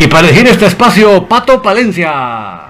Y para elegir este espacio, Pato Palencia.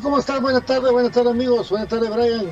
Cómo están, buenas tardes, buenas tardes amigos, buenas tardes Brian.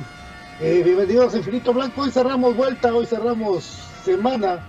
Eh, bienvenidos a Infinito Blanco, hoy cerramos vuelta, hoy cerramos semana,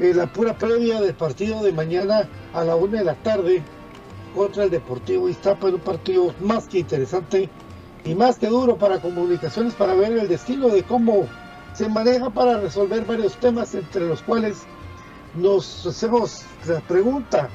eh, la pura previa del partido de mañana a la una de la tarde contra el Deportivo Iztapa, en un partido más que interesante y más que duro para comunicaciones, para ver el destino de cómo se maneja para resolver varios temas, entre los cuales nos hacemos la pregunta,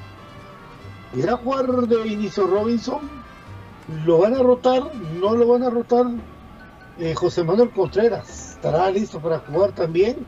¿irá a jugar de inicio Robinson? ¿Lo van a rotar? ¿No lo van a rotar? Eh, José Manuel Contreras estará listo para jugar también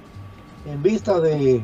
en vista de,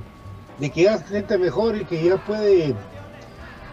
que ya es gente mejor y que ya puede,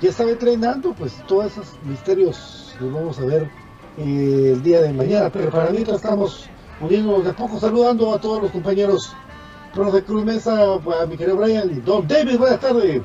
ya está entrenando, pues todos esos misterios los vamos a ver eh, el día de mañana. Pero para mientras estamos uniéndonos de poco, saludando a todos los compañeros profe Cruz Mesa, a mi querido Brian. Don David, buenas tardes.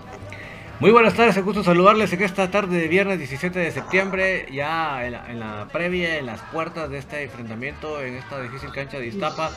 Muy buenas tardes, un gusto saludarles en esta tarde de viernes 17 de septiembre, ya en la, previa, en las puertas de este enfrentamiento en esta difícil cancha de Iztapa.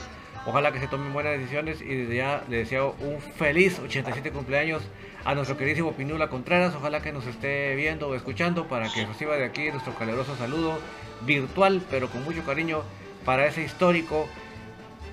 Ojalá que se tomen buenas decisiones y desde ya le deseo un feliz 87 cumpleaños a nuestro queridísimo Pinula Contreras. Ojalá que nos esté viendo o escuchando para que reciba de aquí nuestro caluroso saludo virtual, pero con mucho cariño para ese histórico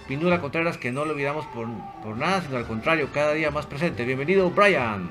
Pinula Contreras que no lo olvidamos por, por nada, sino al contrario, cada día más presente. Bienvenido, Brian.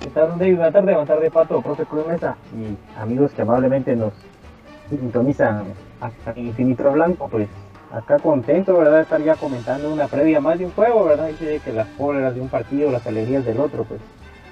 ¿Qué tal, David? Buenas tardes, buenas tardes, Pato, profe Cruz Mesa y amigos que amablemente nos sintonizan hasta Infinito Blanco, pues acá contento, ¿verdad? Estar ya comentando una previa más de un juego, ¿verdad? Dice que las cóleras de un partido, las alegrías del otro, pues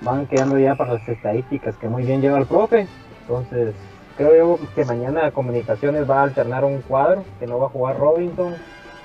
van quedando ya para las estadísticas que muy bien lleva el profe. Entonces, creo yo que mañana Comunicaciones va a alternar un cuadro, que no va a jugar Robinson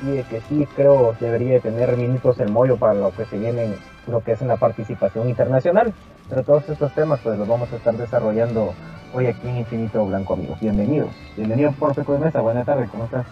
y de que sí creo debería de tener minutos el mollo para lo que se viene, lo que es en la participación internacional. Pero todos estos temas pues los vamos a estar desarrollando hoy aquí en Infinito Blanco, amigos. Bienvenidos. Bienvenidos, por de Mesa. Buenas tardes, ¿cómo estás?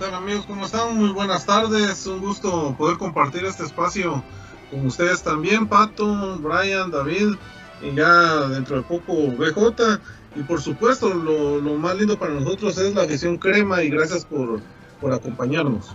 ¿Qué amigos? ¿Cómo están? Muy buenas tardes. Un gusto poder compartir este espacio con ustedes también, Pato, Brian, David, y ya dentro de poco BJ. Y por supuesto, lo, más lindo para nosotros es la visión crema y gracias por, por acompañarnos.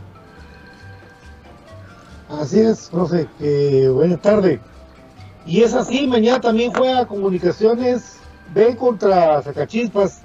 Así es, profe. Eh, buenas tardes. Y es así, mañana también juega Comunicaciones B contra Zacachispas.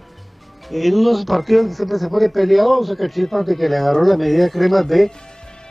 En uno de esos partidos que siempre se pone peleado, Zacachispas de que le agarró la medida Cremas B.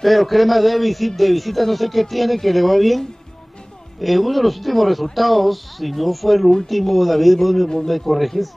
Pero Cremas de visita, de visita no sé qué tiene, que le va bien. Eh, uno de los últimos resultados, si no fue el último, David, vos me, corregís,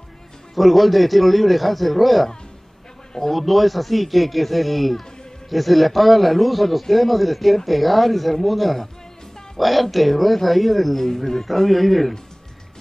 fue el gol de tiro libre de Hansel Rueda. O no es así, que, que, se le apaga la luz a los cremas y les quieren pegar y se armó una, fuerte, ¿no? ahí del, del estadio ahí del,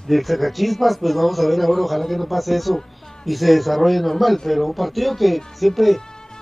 del Zacachispas, pues vamos a ver ahora, ojalá que no pase eso y se desarrolle normal, pero un partido que siempre,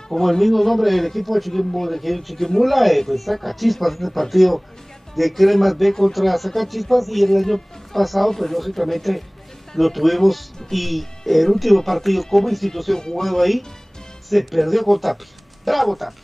como el mismo nombre del equipo de, Chiquimula, eh, pues Zacachispas, este partido de Cremas B contra Zacachispas y el año pasado, pues lógicamente lo tuvimos y el último partido como institución jugado ahí se perdió con Tapi. Bravo Tapi.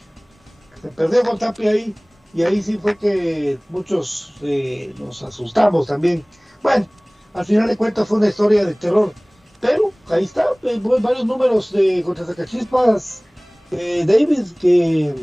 Se perdió con Tapi ahí y ahí sí fue que muchos eh, nos asustamos también. Bueno, al final de cuentas fue una historia de terror, pero ahí está, eh, varios números de contra Zacachispas, eh, David, que,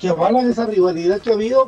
que avalan esa rivalidad que ha habido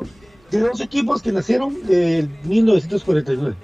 de los equipos que nacieron en 1949.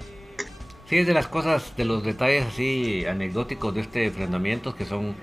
Sí, es de las cosas, de los detalles así anecdóticos de este enfrentamiento, que son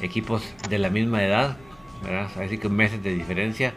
equipos de la misma edad, ¿verdad? Así que meses de diferencia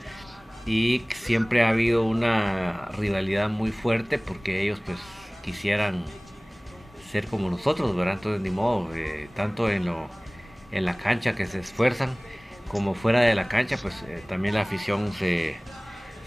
y siempre ha habido una rivalidad muy fuerte porque ellos pues quisieran ser como nosotros, ¿verdad? Entonces ni modo, eh, tanto en lo en la cancha que se esfuerzan como fuera de la cancha, pues eh, también la afición se,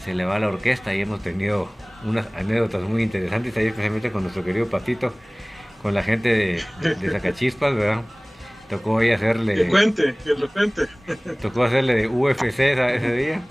se le va a la orquesta y hemos tenido unas anécdotas muy interesantes ahí especialmente con nuestro querido Patito, con la gente de, de Zacachispas, ¿verdad? Tocó ahí hacerle... Que cuente, que lo cuente. Tocó hacerle de UFC ese día.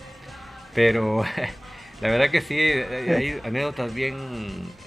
Pero la verdad que sí, hay anécdotas bien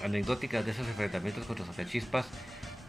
anecdóticas de esos enfrentamientos contra los chispas,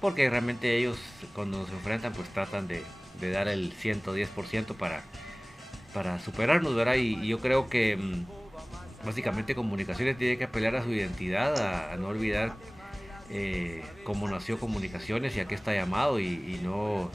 porque realmente ellos cuando se enfrentan pues tratan de, dar el 110% para, para superarnos, ¿verdad? Y, yo creo que mm, básicamente comunicaciones tiene que apelar a su identidad, a, no olvidar eh, cómo nació comunicaciones y a qué está llamado y, no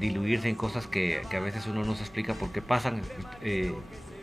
diluirse en cosas que, a veces uno no se explica por qué pasan. Eh,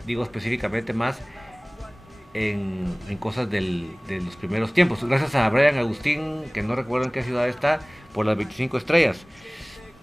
digo específicamente más en, cosas de los primeros tiempos. Gracias a Brian Agustín, que no recuerdo en qué ciudad está, por las 25 estrellas.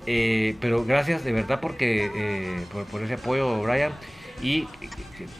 Eh, pero gracias de verdad porque eh, por, ese apoyo, Brian. Y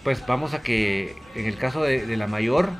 pues vamos a que en el caso de, la mayor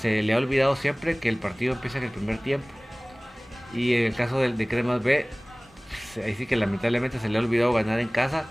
se le ha olvidado siempre que el partido empieza en el primer tiempo. Y en el caso de, de Cremas B, ahí sí que lamentablemente se le ha olvidado ganar en casa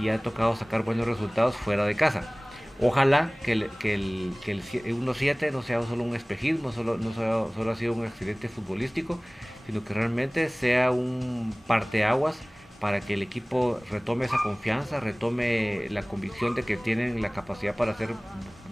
y ha tocado sacar buenos resultados fuera de casa. Ojalá que el, que el, que el 1-7 no sea solo un espejismo, solo, no sea, solo ha sido un accidente futbolístico, sino que realmente sea un parteaguas para que el equipo retome esa confianza, retome la convicción de que tienen la capacidad para hacer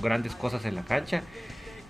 grandes cosas en la cancha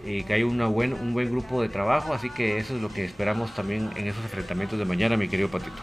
y que hay una buen, un buen grupo de trabajo, así que eso es lo que esperamos también en esos enfrentamientos de mañana, mi querido Patito.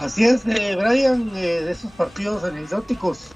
Así es, eh, Brian, eh, de esos partidos anecdóticos.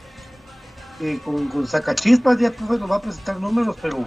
eh, con, con Sacachispas ya pues, nos va a presentar números, pero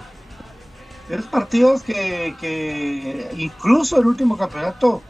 esos partidos que incluso el último campeonato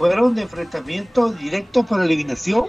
fueron de enfrentamiento directo por eliminación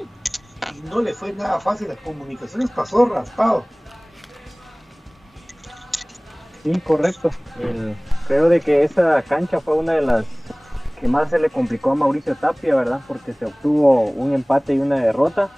y no le fue nada fácil. Las comunicaciones pasó raspado. Sí, correcto. creo de que esa cancha fue una de las que más se le complicó a Mauricio Tapia, ¿verdad? Porque se obtuvo un empate y una derrota.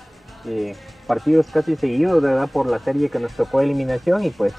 Eh, partidos casi seguidos, ¿verdad? Por la serie que nos tocó eliminación y pues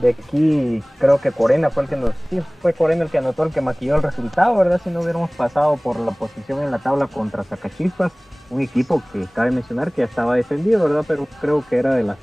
de aquí creo que Corena fue el que nos fue Corena el que anotó el que maquilló el resultado verdad si no hubiéramos pasado por la posición en la tabla contra Zacachispas un equipo que cabe mencionar que ya estaba defendido verdad pero creo que era de las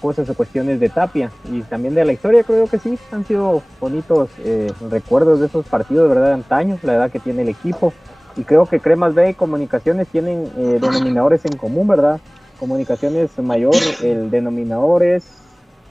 cosas o cuestiones de Tapia. Y también de la historia creo que sí han sido bonitos eh, recuerdos de esos partidos verdad de antaño la edad que tiene el equipo. Y creo que Cremas B y Comunicaciones tienen eh, denominadores en común verdad Comunicaciones mayor el denominador es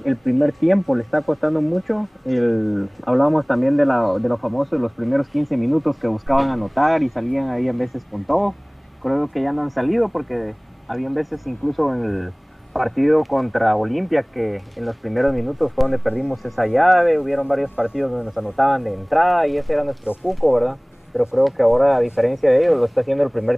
el primer tiempo le está costando mucho. El, hablábamos también de, la, de lo famoso de los primeros 15 minutos que buscaban anotar y salían ahí en veces con todo. Creo que ya no han salido porque habían veces incluso en el partido contra Olimpia que en los primeros minutos fue donde perdimos esa llave. Hubieron varios partidos donde nos anotaban de entrada y ese era nuestro cuco, ¿verdad? Pero creo que ahora a diferencia de ellos lo está haciendo el primer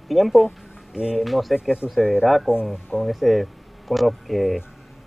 tiempo y no sé qué sucederá con, con ese con lo que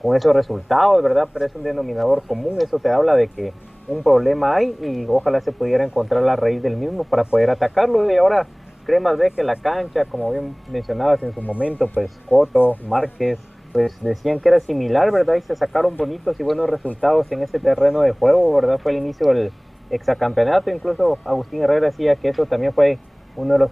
con esos resultados, ¿verdad? Pero es un denominador común, eso te habla de que un problema hay y ojalá se pudiera encontrar la raíz del mismo para poder atacarlo. Y ahora Cremas ve que la cancha, como bien mencionabas en su momento, pues Coto, Márquez, pues decían que era similar, ¿verdad? Y se sacaron bonitos y buenos resultados en ese terreno de juego, ¿verdad? Fue el inicio del exacampeonato, incluso Agustín Herrera decía que eso también fue uno de los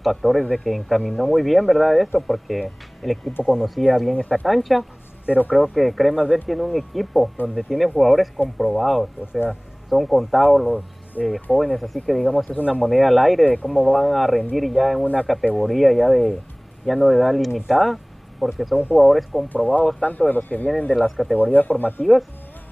factores de que encaminó muy bien, ¿verdad? Esto, porque el equipo conocía bien esta cancha pero creo que Cremas Ver tiene un equipo donde tiene jugadores comprobados, o sea, son contados los eh, jóvenes, así que digamos es una moneda al aire de cómo van a rendir ya en una categoría ya de ya no de edad limitada, porque son jugadores comprobados tanto de los que vienen de las categorías formativas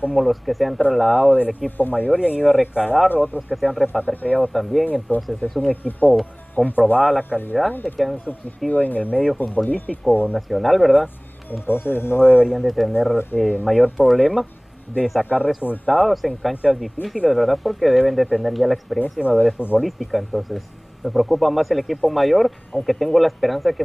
como los que se han trasladado del equipo mayor y han ido a recalar, otros que se han repatriado también, entonces es un equipo comprobada la calidad de que han subsistido en el medio futbolístico nacional, ¿verdad? Entonces no deberían de tener eh, mayor problema de sacar resultados en canchas difíciles, ¿verdad? Porque deben de tener ya la experiencia y madurez futbolística, entonces me preocupa más el equipo mayor, aunque tengo la esperanza que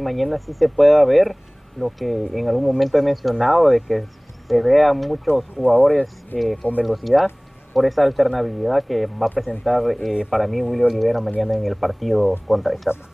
mañana sí se pueda ver lo que en algún momento he mencionado, de que se vea muchos jugadores eh, con velocidad por esa alternabilidad que va a presentar eh, para mí Willy Olivera mañana en el partido contra Estapa.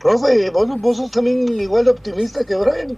Profe, vos, vos sos también igual de optimista que Brian.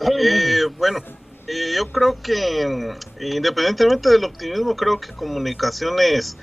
Eh, bueno, eh, yo creo que independientemente del optimismo, creo que Comunicaciones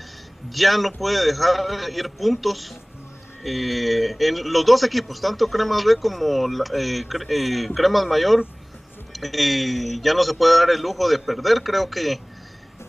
ya no puede dejar ir puntos eh, en los dos equipos, tanto Cremas B como Cremas Mayor. ya no se puede dar el lujo de perder. Creo que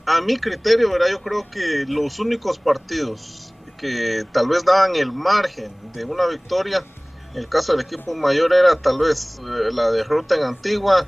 a mi criterio, ¿verdad? yo creo que los únicos partidos que tal vez daban el margen de una victoria. En el caso del equipo mayor era tal vez eh, la derrota en Antigua,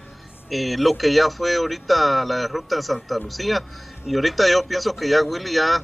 eh, lo que ya fue ahorita la derrota en Santa Lucía. Y ahorita yo pienso que ya Willy ya,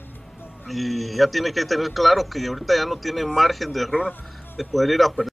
ya tiene que tener claro que ahorita ya no tiene margen de error de poder ir a perder.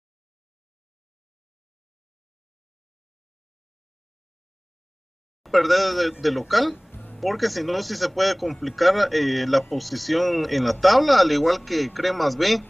perder de local porque si no, sí se puede complicar eh, la posición en la tabla, al igual que Cremas B.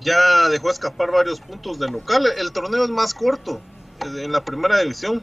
Ya dejó escapar varios puntos del local. El torneo es más corto eh, en la primera división,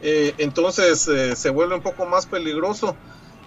eh, entonces se vuelve un poco más peligroso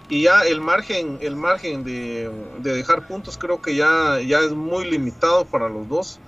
y ya el margen, el margen de, dejar puntos creo que ya, ya es muy limitado para los dos.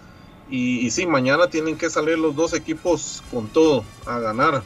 Y sí, mañana tienen que salir los dos equipos con todo a ganar.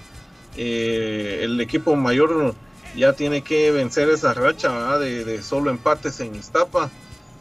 el equipo mayor ya tiene que vencer esa racha de, solo empates en Iztapa.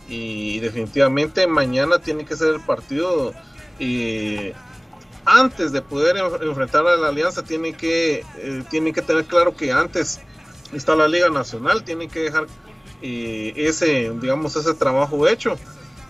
Y definitivamente mañana tiene que ser el partido y antes de poder enfrentar a la alianza tiene que eh, que tener claro que antes está la liga nacional tiene que dejar eh, ese digamos ese trabajo hecho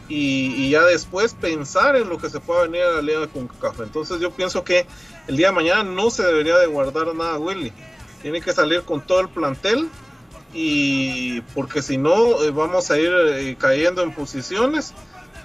y, ya después pensar en lo que se pueda venir a la liga con café entonces yo pienso que el día de mañana no se debería de guardar nada Willy tiene que salir con todo el plantel y porque si no eh, vamos a ir eh, cayendo en posiciones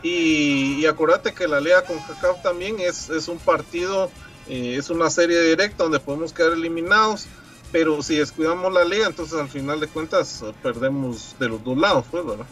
y, y, acuérdate que la liga con CACAF también es, es un partido Eh, es una serie directa donde podemos quedar eliminados, pero si descuidamos la liga, entonces al final de cuentas perdemos de los dos lados, pues, ¿verdad?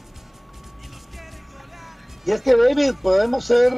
Y es que, David, podemos ser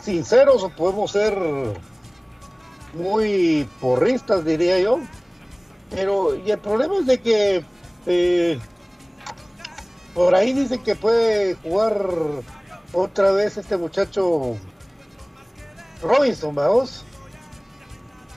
sinceros o podemos ser muy porristas, diría yo. Pero, y el problema es de que eh, por ahí dicen que puede jugar otra vez este muchacho Robinson, vamos.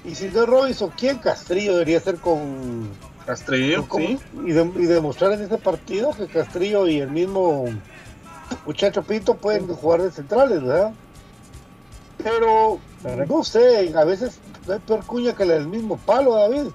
Y si no es Robinson, ¿quién Castrillo debería ser con Castrillo? sí. Y, y, demostrar en ese partido que Castrillo y el mismo muchacho Pinto pueden jugar de centrales, ¿verdad? Pero no sé, a veces no hay peor cuña que la del mismo palo, David.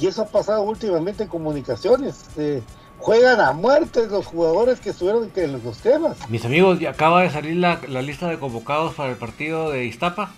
Y eso ha pasado últimamente en comunicaciones. Eh, juegan a muerte los jugadores que estuvieron en los temas. Mis amigos, acaba de salir la, lista de convocados para el partido de Iztapa.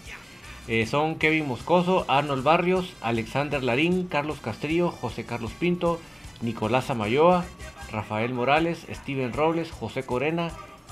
Eh, son Kevin Moscoso, Arnold Barrios, Alexander Larín, Carlos Castrillo, José Carlos Pinto, Nicolás Amayoa, Rafael Morales, Steven Robles, José Corena,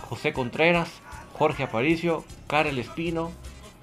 José Contreras, Jorge Aparicio, Karel Espino,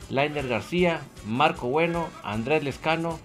Lainer García, Marco Bueno, Andrés Lescano,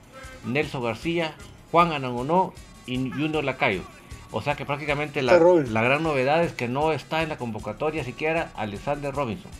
Nelson García, Juan Anangonó y Junior Lacayo. O sea que prácticamente la, la, gran novedad es que no está en la convocatoria siquiera Alexander Robinson.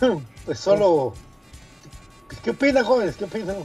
Pues solo. ¿Qué opina, jóvenes? ¿Qué opina,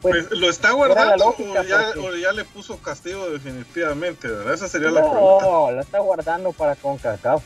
Pues, lo está guardando o, ya, le puso castigo definitivamente, ¿verdad? Esa sería la pregunta. No, lo está guardando para CONCACAF.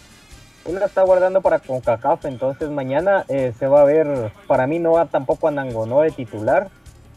Él lo está guardando para CONCACAF, entonces mañana eh, se va a ver, para mí no va tampoco a Nangonó de titular,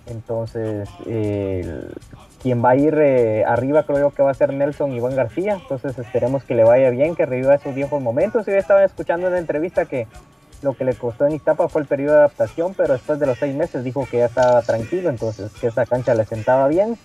entonces quien va a ir eh, arriba creo yo que va a ser Nelson Iván García, entonces esperemos que le vaya bien, que reviva esos viejos momentos. Yo estaba escuchando en la entrevista que lo que le costó en Iztapa fue el periodo de adaptación, pero después de los seis meses dijo que ya estaba tranquilo, entonces que esa cancha le sentaba bien.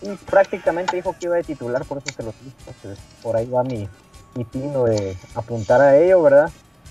Y prácticamente dijo que iba a titular, por eso se lo Entonces, por ahí va mi, mi pino de apuntar a ello, ¿verdad?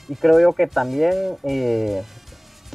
Y creo yo que también eh,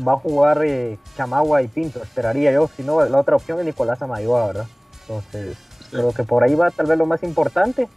va a jugar eh, Chamagua y Pinto, esperaría yo. Si no, la otra opción es Nicolás Amayoa, ¿verdad? Entonces, creo que por ahí va tal vez lo más importante.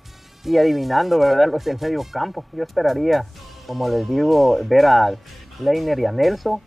Y adivinando, ¿verdad? Los del medio campo. Yo esperaría como les digo, ver a Leiner y a Nelson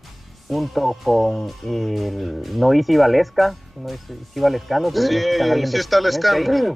junto con el Noisi Valesca, Noisi Valescano. Sí, sí está Lescano.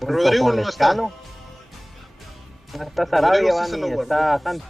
Rodrigo no está. Está Sarabia, van, y está Santos.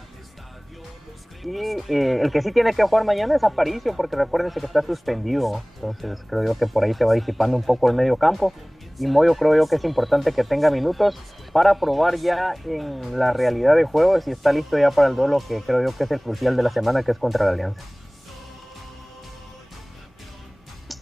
Y eh, el que sí tiene que jugar mañana es Aparicio, porque recuérdense que está suspendido. Entonces creo yo que por ahí se va disipando un poco el medio campo. Y Moyo creo yo que es importante que tenga minutos para probar ya en la realidad de juego si está listo ya para el duelo que creo yo que es el crucial de la semana, que es contra la Alianza.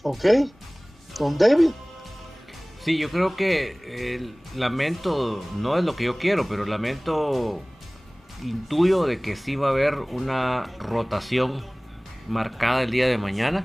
Ok, con David. Sí, yo creo que el lamento no es lo que yo quiero, pero lamento intuyo de que sí va a haber una rotación marcada el día de mañana.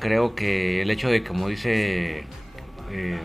Creo que el hecho de, como dice eh,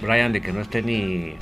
Brian, de que no esté ni,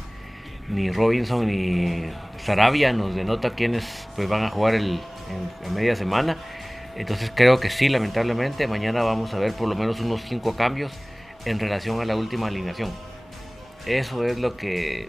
ni Robinson ni Sarabia, nos denota quiénes pues, van a jugar el, en, media semana. Entonces creo que sí, lamentablemente, mañana vamos a ver por lo menos unos 5 cambios en relación a la última alineación. Eso es lo que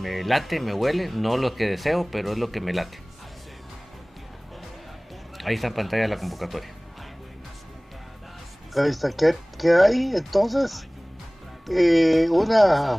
me late, me huele, no lo que deseo, pero es lo que me late. Ahí está en pantalla la convocatoria. Ahí está, ¿qué, hay entonces? Eh, una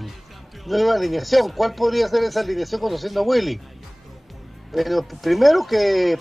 nueva alineación. ¿Cuál podría ser esa alineación conociendo a Willy? Pero primero que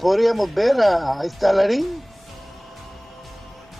podríamos ver a, a Larín,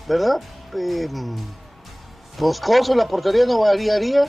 ¿verdad? Eh, Moscoso, la portería no variaría.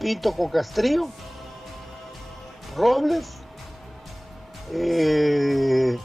Pinto con Castrillo. Robles. Eh,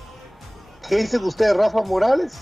¿Qué dicen ustedes, Rafa Morales?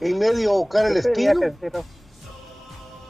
En medio, Karel Espino.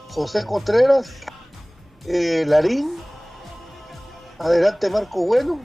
José Contreras. Eh, Larín. Adelante, Marco Bueno.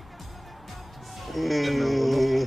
Eh,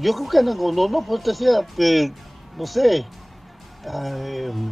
yo creo que no, no, no, pues decía, no sé,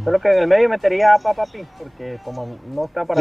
Solo que en el medio metería a Papi, porque como no está para,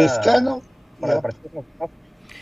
para el partido.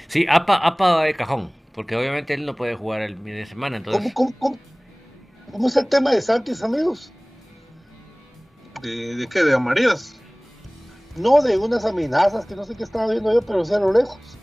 Sí, APA, APA de cajón, porque obviamente él no puede jugar el fin de semana. Entonces... ¿Cómo, cómo, es el tema de Santis, amigos? ¿De, de qué? ¿De amarillas? No, de unas amenazas que no sé qué estaba viendo yo, pero sea a lo lejos.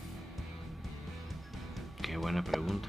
Buena pregunta.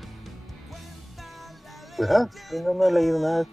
Ajá. No, no he leído nada.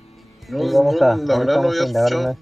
No, a- la verdad no había escuchado. más.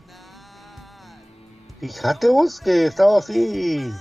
Fíjate vos que estaba así.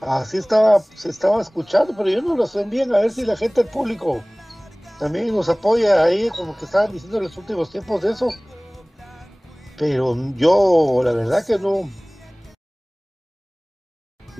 Así estaba, se estaba escuchando, pero yo no lo sé bien, a ver si la gente del público también nos apoya ahí, como que estaban diciendo en los últimos tiempos de eso. Pero yo, la verdad que no.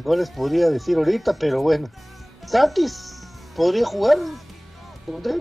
No les podría decir ahorita, pero bueno. Santis, ¿podría jugar? ¿Dónde?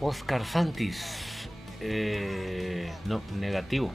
Oscar Santis. Eh, no, negativo.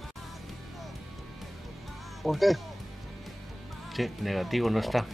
¿Por qué? Sí, negativo no está.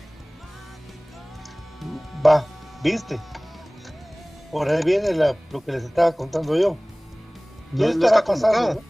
Va, viste. Por ahí viene la- lo que les estaba contando yo. No, ¿Qué no estará está convocado.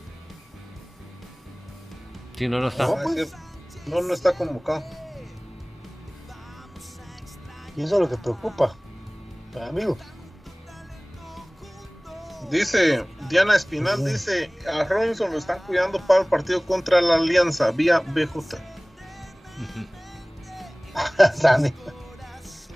Sí, no, no está. No, pues. No, no está convocado. Y eso es lo que preocupa. Amigos. Dice Diana Espinal, dice a Robinson lo están cuidando para el partido contra la Alianza vía BJ. Sani.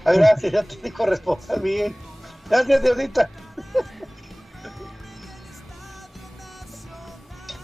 Gracias, ya te dijo responder bien. Gracias, Diosita.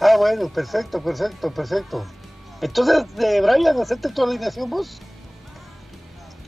ah, bueno, perfecto, perfecto, perfecto. Entonces, de Brian, ¿acepte tu alineación vos?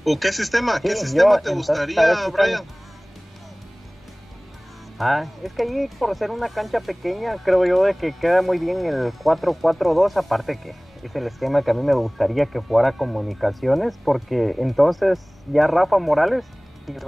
¿O qué sistema? ¿Qué Sí, sistema yo, te gustaría, ¿sabes qué Brian? Ah, es que ahí por ser una cancha pequeña, creo yo de que queda muy bien el 4-4-2, aparte que es el esquema que a mí me gustaría que jugara comunicaciones, porque entonces ya Rafa Morales,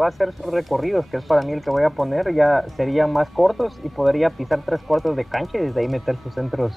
va a hacer sus recorridos, que es para mí el que voy a poner, ya serían más cortos y podría pisar tres cuartos de cancha y desde ahí meter sus centros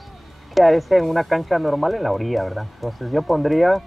que parece en una cancha normal en la orilla, ¿verdad? Entonces yo pondría,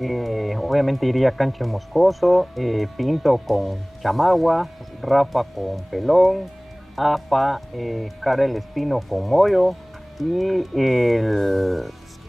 eh, obviamente iría cancha en Moscoso, eh, Pinto con Chamagua, Rafa con Pelón, APA, eh, Karel Espino con Moyo y el,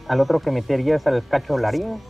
al otro que metería es al Cacho Larín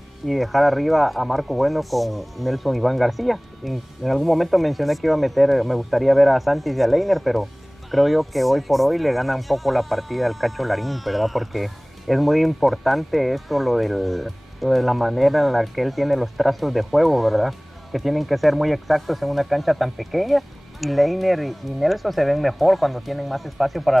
y dejar arriba a Marco Bueno con Nelson Iván García. En, algún momento mencioné que iba a meter, me gustaría ver a Santis y a Leiner, pero creo yo que hoy por hoy le gana un poco la partida al Cacho Larín, ¿verdad? Porque es muy importante esto, lo, del, lo de la manera en la que él tiene los trazos de juego, ¿verdad? Que tienen que ser muy exactos en una cancha tan pequeña y Leiner y Nelson se ven mejor cuando tienen más espacio para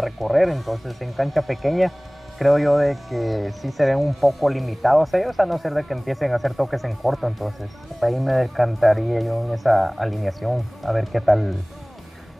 recorrer, entonces en cancha pequeña creo yo de que sí se ven un poco limitados ellos a no ser de que empiecen a hacer toques en corto, entonces ahí me decantaría yo en esa alineación a ver qué tal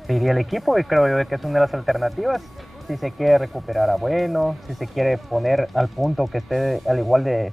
iría el equipo y creo yo de que es una de las alternativas si se quiere recuperar a Bueno, si se quiere poner al punto que esté al igual de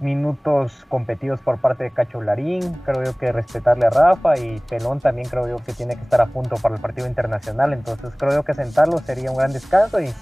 minutos competidos por parte de Cacho Larín, creo yo que respetarle a Rafa y Pelón también creo yo que tiene que estar a punto para el partido internacional, entonces creo yo que sentarlo sería un gran descanso y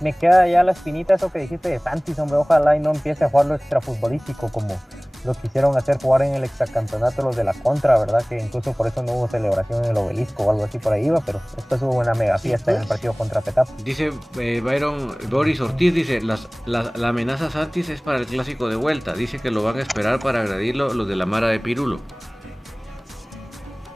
me queda ya la espinita eso que dijiste de Santis, hombre, ojalá y no empiece a jugar lo extrafutbolístico como lo quisieron hacer jugar en el exacampeonato los de la contra, ¿verdad? Que incluso por eso no hubo celebración en el obelisco o algo así por ahí iba, pero después hubo una mega fiesta en el partido contra Petap. Dice eh, Byron Boris Ortiz, dice, las, la, la amenaza Santis es para el clásico de vuelta. Dice que lo van a esperar para agredirlo los de la Mara de Pirulo.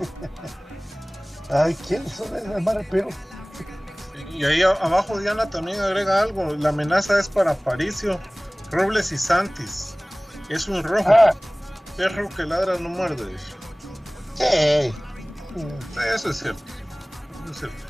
Ay, ¿quiénes son esas madre pero? Y ahí abajo Diana también agrega algo. La amenaza es para Paricio, Robles y Santis. Es un rojo. Ah, Perro que ladra no muerde. sí. Sí, Eso es cierto. Eso es cierto.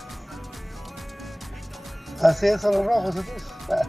Así es, son los rojos. entonces. Ah.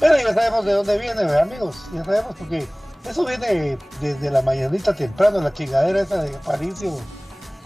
Pero ya sabemos de dónde viene, ¿verdad, amigos. Ya sabemos porque eso viene desde la mañanita temprano, la chingadera esa de Aparicio,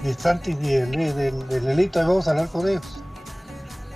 de Santis y del, del, del Lelito. Ahí vamos a hablar con ellos,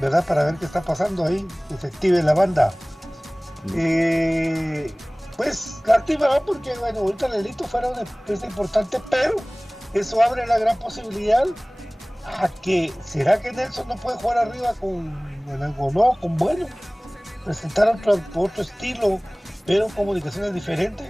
¿verdad? Para ver qué está pasando ahí, que se active la banda. Eh, pues activará porque, bueno, ahorita Lelito fuera una pieza importante, pero eso abre la gran posibilidad a que, ¿será que Nelson no puede jugar arriba con no, con bueno? Presentar otro, otro estilo, pero comunicaciones diferentes.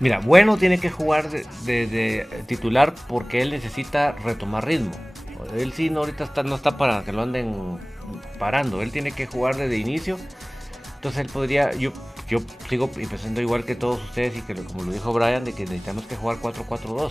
Mira, bueno tiene que jugar de titular porque él necesita retomar ritmo. Él sí no ahorita está, no está para que lo anden parando. Él tiene que jugar desde inicio. Entonces él podría, yo, yo sigo pensando igual que todos ustedes y que como lo dijo Brian, de que necesitamos que jugar 4-4-2.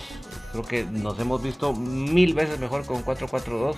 Creo que nos hemos visto mil veces mejor con 4-4-2.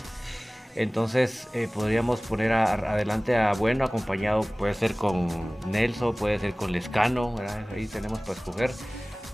Entonces eh, podríamos poner adelante a Bueno acompañado, puede ser con Nelson, puede ser con Lescano, ahí tenemos para escoger.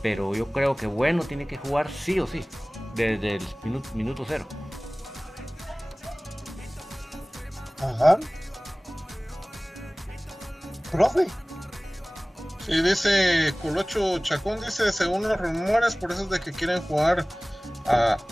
Pero yo creo que Bueno tiene que jugar sí o sí, desde el minuto, minuto cero. Ajá. Profe. Sí, dice Colocho Chacón, dice, según los rumores, por eso es de que quieren jugar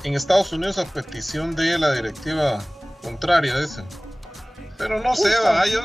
en Estados Unidos a petición de la directiva contraria, dice. Pero no sé, yo,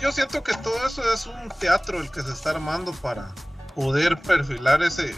yo, siento que todo eso es un teatro el que se está armando para poder perfilar ese,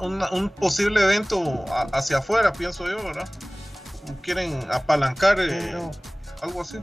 un, posible evento hacia afuera, pienso yo, ¿verdad? Quieren apalancar eh, algo así.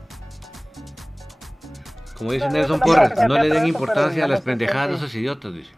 Como dice Nelson Porras, no le den importancia a las pendejadas de esos idiotas, dice.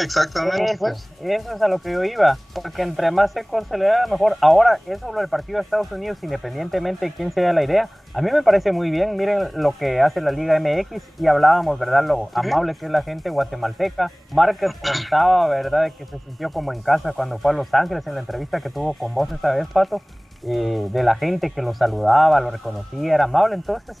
exactamente. Eso, eso, es a lo que yo iba, porque entre más seco se le da, mejor. Ahora, eso lo del partido de Estados Unidos, independientemente de quién sea la idea, a mí me parece muy bien. Miren lo que hace la Liga MX y hablábamos, ¿verdad? Lo amable que es la gente guatemalteca. Márquez contaba, ¿verdad?, de que se sintió como en casa cuando fue a Los Ángeles en la entrevista que tuvo con vos esta vez, Pato. Eh, de la gente que lo saludaba, lo reconocía, era amable. Entonces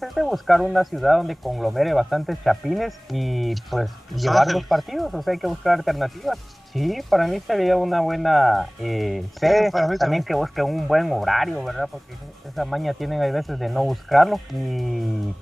es de buscar una ciudad donde conglomere bastantes chapines y pues llevar los partidos, o sea, hay que buscar alternativas. Sí, para mí sería una buena eh, sede, también que busque un buen horario, ¿verdad? Porque esa maña tienen a veces de no buscarlo y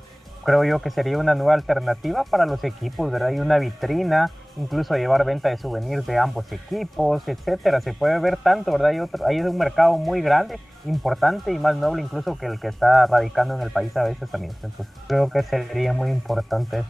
creo yo que sería una nueva alternativa para los equipos, ¿verdad? Y una vitrina, incluso llevar venta de souvenirs de ambos equipos, etcétera. Se puede ver tanto, ¿verdad? Hay, otro, hay un mercado muy grande, importante y más noble incluso que el que está radicando en el país a veces también. Entonces, creo que sería muy importante eso.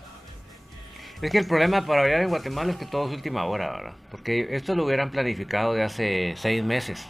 Es que el problema para bailar en Guatemala es que todo es última hora, ¿verdad? Porque esto lo hubieran planificado de hace seis meses.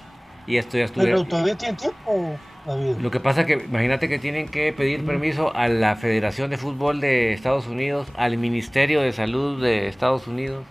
Y esto ya estuviera... Pero todavía tiene tiempo. Lo que pasa que imagínate que tienen que pedir permiso a la Federación de Fútbol de Estados Unidos, al Ministerio de Salud de Estados Unidos.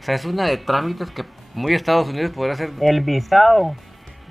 O sea, es una de trámites que muy Estados Unidos podría hacer. El visado.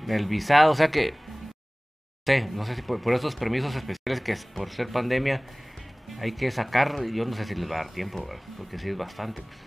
El visado, o sea que. No sé si por, esos permisos especiales que es por ser pandemia hay que sacar, yo no sé si les va a dar tiempo, porque sí es bastante. Pues.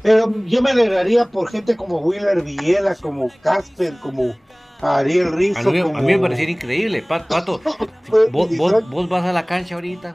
Pero yo me alegraría por gente como Willer Villela, como Casper, como Ariel Rizzo. A mí, me parecería increíble, Pato. vos, vas a la cancha ahorita,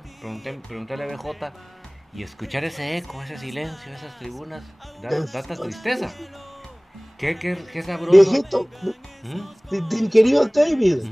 pregúntale a BJ, y escuchar ese eco, ese silencio, esas tribunas, da, tanta tristeza. Qué, qué, qué sabroso. Viejito, ¿Mm? querido David,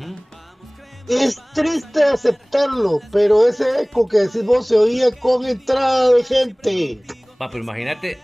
es triste aceptarlo, pero ese eco que decís vos se oía con entrada de gente. Va, pero imagínate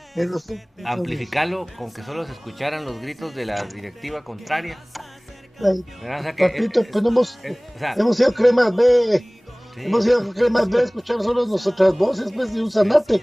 amplificarlo con que solo se escucharan los gritos de la directiva contraria. papito, pues no hemos, hemos ido cremas B. Hemos ido cremas B a escuchar solo nuestras voces pues, de un zanate.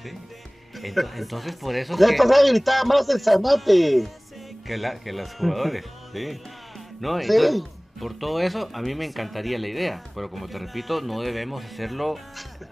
Entonces, por eso. Ya pasaba gritaba más el zanate. Que, la, que los jugadores. sí. No, entonces, por todo eso, a mí me encantaría la idea, pero como te repito, no debemos hacerlo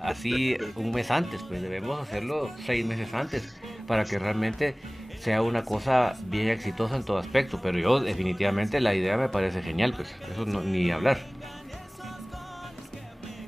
así un mes antes, pues debemos hacerlo seis meses antes para que realmente sea una cosa bien exitosa en todo aspecto. Pero yo definitivamente la idea me parece genial, pues eso no, ni hablar.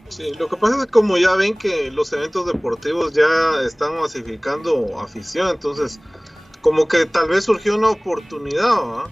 Sí, lo que pasa es que como ya ven que los eventos deportivos ya están masificando afición, entonces como que tal vez surgió una oportunidad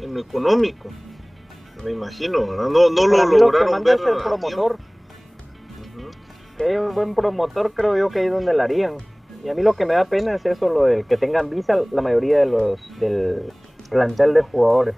en lo económico me imagino, ¿verdad? No, no lo lograron ver. el promotor. Que hay un buen promotor, creo yo que ahí es donde la harían. Y a mí lo que me da pena es eso, lo del que tengan visa la mayoría de los del plantel de jugadores.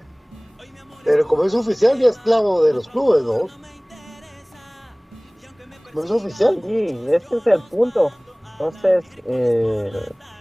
Pero como es oficial, ya es esclavo de los clubes, ¿no? Como es oficial. Sí, ese es el punto. Entonces, eh,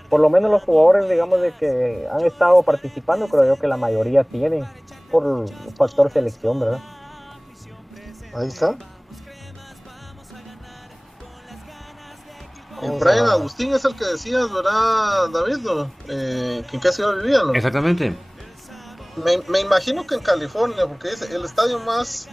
por lo menos los jugadores, digamos, de que han estado participando, creo yo que la mayoría tienen por factor selección, ¿verdad? Ahí está. El Brian Agustín es el que decías, ¿verdad, David? Eh, que en qué ciudad vivía, ¿no? Exactamente. Me, me, imagino que en California, porque dice el estadio más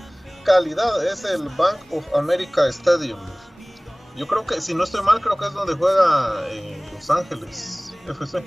calidad es el Bank of America Stadium. Yo creo que, si no estoy mal, creo que es donde juega en Los Ángeles FC.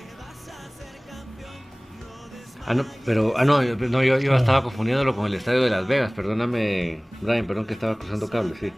Ah, no, pero, ah, no, no yo, yo estaba confundiéndolo con el estadio de Las Vegas. Perdóname, Brian, perdón que estaba cruzando cables, sí.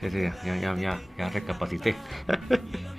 Sí, sí, ya, ya, ya, ya recapacité.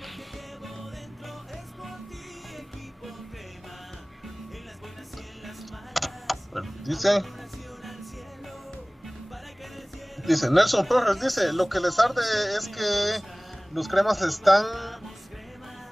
dice Dice Nelson Torres, dice, lo que les arde es que los cremas están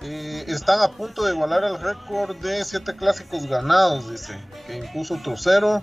eh, están a punto de igualar el récord de siete clásicos ganados, dice, que impuso Trucero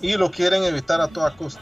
y lo quieren evitar a toda costa.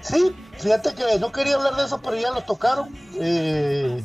Sí, fíjate que no quería hablar de eso, pero ya lo tocaron. Eh,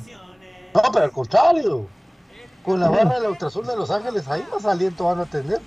no, pero al contrario, con la barra del Ultrasul de Los Ángeles, ahí más aliento van a tener.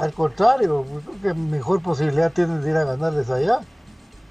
Al contrario, creo que mejor posibilidad tienen de ir a ganarles allá.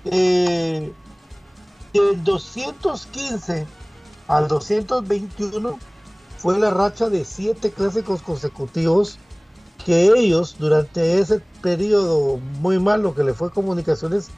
Eh, del 215 al 221 fue la racha de siete clásicos consecutivos que ellos durante ese periodo muy malo que le fue comunicaciones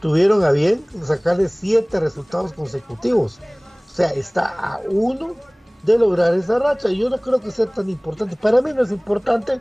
tuvieron a bien sacarle siete resultados consecutivos. O sea, está a uno de lograr esa racha. Yo no creo que sea tan importante. Para mí no es importante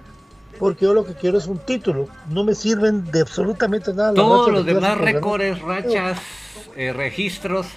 porque yo lo que quiero es un título. No me sirven de absolutamente nada. Todos los demás récords, rachas, eh, registros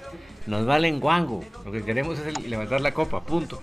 nos valen guango. Lo que queremos es levantar la copa, punto.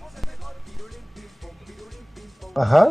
Ajá.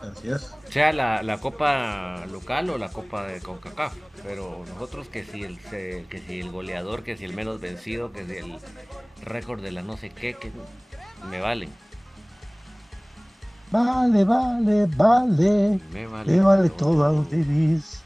Así es. Sea la, la copa local o la copa de CONCACAF. Pero nosotros que si el que si el goleador, que si el menos vencido, que si el récord de la no sé qué, que me valen. Vale, vale, vale. Me vale, Me vale todo. a divis.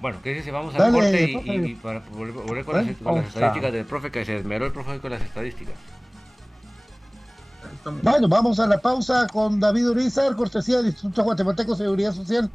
Bueno, ¿qué dice? Vamos al corte y, y- para volver, volver con, las, con las Pausa. estadísticas del profe, que se esmeró el profe con las estadísticas. Bueno, vamos a la pausa con David Urizar, cortesía del Instituto Guatemalteco de Seguridad Social.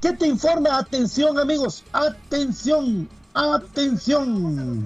¿Qué te informa? Atención, amigos. Atención. Atención.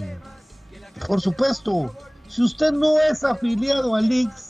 Por supuesto, si usted no es afiliado al IX,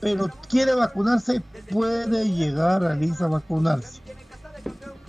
pero quiere vacunarse, puede llegar al IX a vacunarse.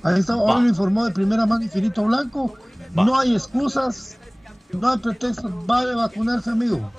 Ahí está, hoy lo informó de primera mano Infinito Blanco. Va. No hay excusas, no hay pretextos. Vaya a vacunarse, amigo.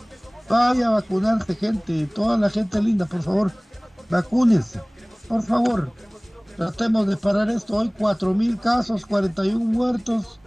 Vaya a vacunarse, gente. Toda la gente linda, por favor, vacúnense. Por favor, tratemos de parar esto. Hoy 4.000 casos, 41 muertos.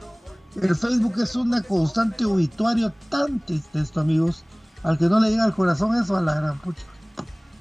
El Facebook es una constante obituario tan triste esto, amigos. Al que no le llega al corazón eso, a la gran pucha.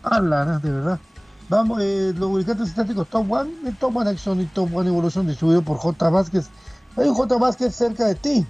Gran, de verdad. Vamos, eh, los lubricantes sintéticos Top One, el Top One Action y Top One Evolution distribuido por J. Vázquez. Hay un J. Vázquez cerca de ti.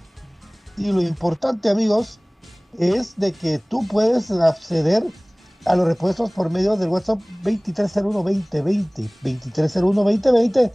Y lo importante, amigos, es de que tú puedes acceder a los repuestos por medio del WhatsApp 2301-2020, 2301-2020,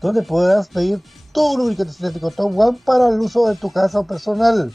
donde podrás pedir tu lubricante sintético Top One para el uso de tu casa o personal.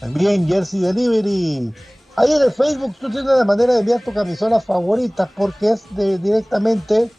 También Jersey Delivery. Ahí en el Facebook tú tienes la manera de enviar tu camisola favorita porque es de, directamente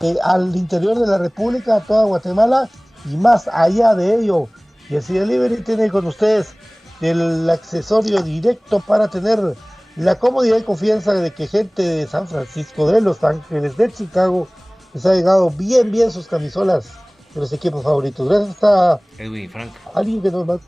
eh, al interior de la República, a toda Guatemala y más allá de ello. Jersey Delivery tiene con ustedes el accesorio directo para tener la comodidad y confianza de que gente de San Francisco, de Los Ángeles, de Chicago, les ha llegado bien, bien sus camisolas de los equipos favoritos. Gracias a Edwin y Frank. alguien que nos.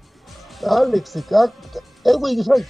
Alex, Edwin y Frank.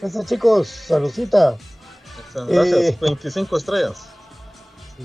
Gracias chicos, saludcita. Gracias, Eh. 25 estrellas.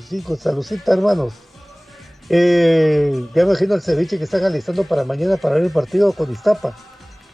Sí, con saludcita hermanos. Eh, ya me imagino el ceviche que están alistando para mañana para ver el partido con Iztapa.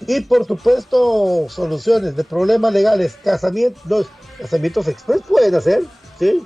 Y por supuesto, soluciones de problemas legales. Casamientos, los casamientos express pueden hacer, sí,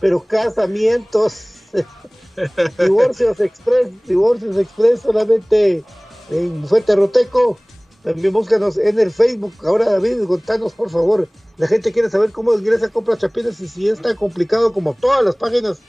pero casamientos, divorcios express, divorcios express solamente en Fuente Roteco. También búscanos en el Facebook. Ahora, David, contanos por favor. La gente quiere saber cómo ingresa compra chapinas y si es tan complicado como todas las páginas.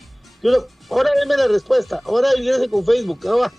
Ahora deme la respuesta. Ahora ingrese con Facebook. Ah, va.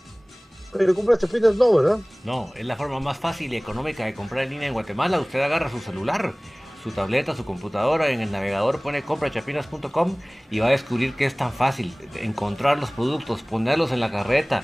Pero compra chapinas no, ¿verdad? No, es la forma más fácil y económica de comprar en línea en Guatemala. Usted agarra su celular, su tableta, su computadora, en el navegador pone comprachapinas.com y va a descubrir que es tan fácil encontrar los productos, ponerlos en la carreta.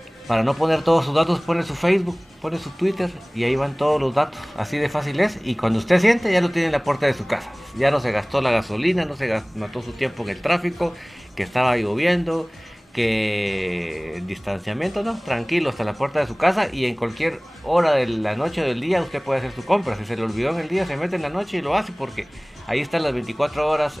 Para no poner todos sus datos, pone su Facebook, pone su Twitter y ahí van todos los datos. Así de fácil es. Y cuando usted siente, ya lo tiene en la puerta de su casa. Ya no se gastó la gasolina, no se gas- mató su tiempo en el tráfico, que estaba lloviendo, que distanciamiento, ¿no? Tranquilo, hasta la puerta de su casa y en cualquier hora de la noche o del día usted puede hacer su compra. Si se le olvidó en el día, se mete en la noche y lo hace porque ahí están las 24 horas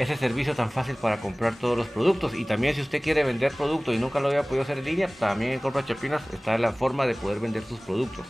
ese servicio tan fácil para comprar todos los productos. Y también si usted quiere vender producto y nunca lo había podido hacer en línea, también en Compra Chapinas está la forma de poder vender sus productos.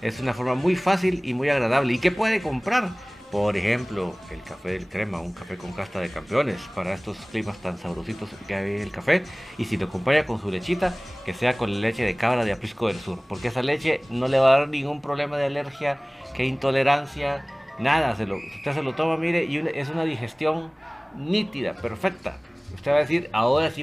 Es una forma muy fácil y muy agradable. ¿Y qué puede comprar? Por ejemplo, el café del crema, un café con casta de campeones para estos climas tan sabrositos que hay el café. Y si lo acompaña con su lechita, que sea con la leche de cabra de Aprisco del Sur. Porque esa leche no le va a dar ningún problema de alergia, que intolerancia, nada. Se lo, usted se lo toma, mire, y es una digestión nítida, perfecta. Usted va a decir, ahora sí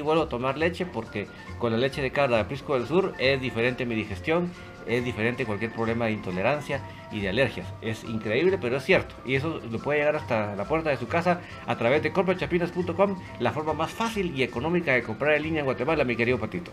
vuelvo a tomar leche porque con la leche de cabra de Aprisco del Sur es diferente mi digestión es diferente cualquier problema de intolerancia y de alergias. Es increíble, pero es cierto. Y eso lo puede llegar hasta la puerta de su casa a través de comprachapinas.com, la forma más fácil y económica de comprar en línea en Guatemala, mi querido Patito.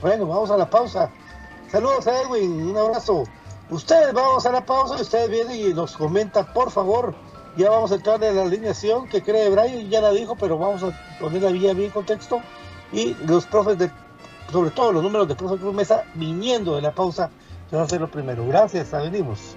Bueno, vamos a la pausa. Saludos a Edwin, un abrazo. Ustedes vamos a la pausa y ustedes vienen y nos comentan, por favor. Ya vamos a entrar en la alineación que cree Brian, ya la dijo, pero vamos a poner la vía bien en contexto. Y los profes de sobre todo los números de profesor Cruz Mesa viniendo de la pausa, que va a ser lo primero. Gracias, venimos.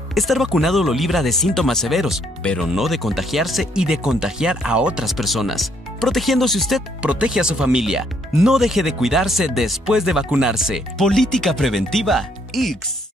Estar vacunado lo libra de síntomas severos, pero no de contagiarse y de contagiar a otras personas. Protegiéndose usted, protege a su familia. No deje de cuidarse después de vacunarse. Política preventiva X.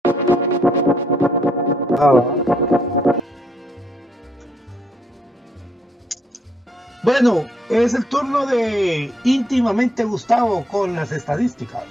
Bueno, es el turno de íntimamente Gustavo con las estadísticas.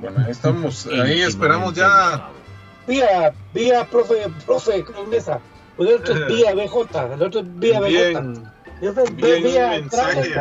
Bueno, ahí estamos, ahí esperamos ya vía, vía, profe, profe Cruz Mesa. Pues el otro es vía BJ, el otro es vía BJ. Envíen un mensaje.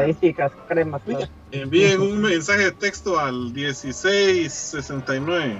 Envíen un mensaje de texto al 1669.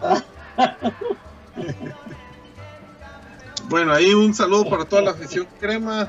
bueno, ahí un saludo para toda la afición crema.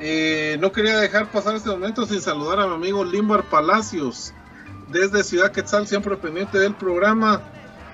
Eh, no quería dejar pasar este momento sin saludar a mi amigo Limbar Palacios desde Ciudad Quetzal, siempre pendiente del programa.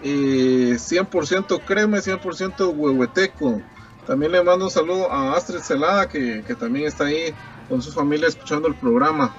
100% crema, 100% huehueteco. También le mando un saludo a Astrid Celada, que, que también está ahí con su familia escuchando el programa.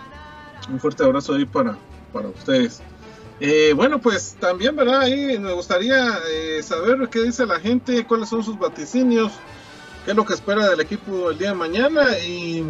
Un fuerte abrazo ahí para, para ustedes. Eh, bueno, pues también, ¿verdad? Ahí me gustaría eh, saber qué dice la gente, cuáles son sus vaticinios, qué es lo que espera del equipo el día de mañana. Y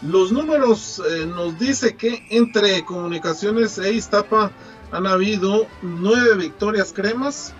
los números eh, nos dice que entre Comunicaciones e Iztapa han habido nueve victorias cremas.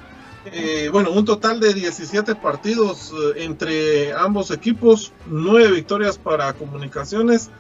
bueno, un total de 17 partidos entre ambos equipos, nueve victorias para Comunicaciones,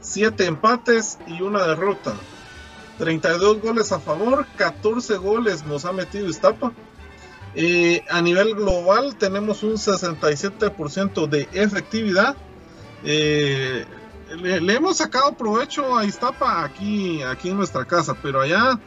siete empates y una derrota. 32 goles a favor, 14 goles nos ha metido Iztapa. Eh, a nivel global tenemos un 67% de efectividad. Eh, le, hemos sacado provecho a Iztapa aquí, aquí en nuestra casa, pero allá,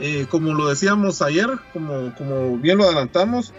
eh, como lo decíamos ayer, como, bien lo adelantamos,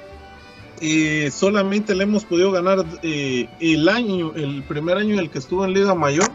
solamente le hemos podido ganar el año, el primer año en el que estuvo en Liga Mayor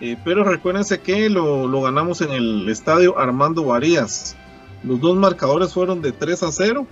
eh, pero recuérdense que lo, ganamos en el estadio Armando Varías. Los dos marcadores fueron de 3 a 0.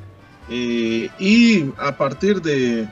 Eh, y a partir de,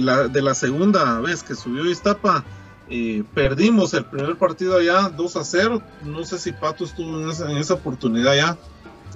la, segunda vez que subió Iztapa, eh, perdimos el primer partido allá 2 a 0. No sé si Pato estuvo en esa, oportunidad ya.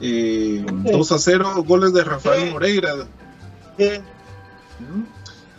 2 a 0, goles de Rafael Moreira.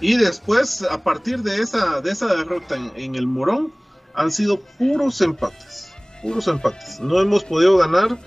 Y después, a partir de esa, de esa derrota en el Morón, han sido puros empates, puros empates. No hemos podido ganar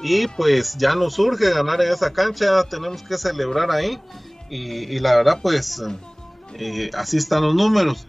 y pues ya nos surge ganar en esa cancha, tenemos que celebrar ahí y, la verdad pues eh, así están los números.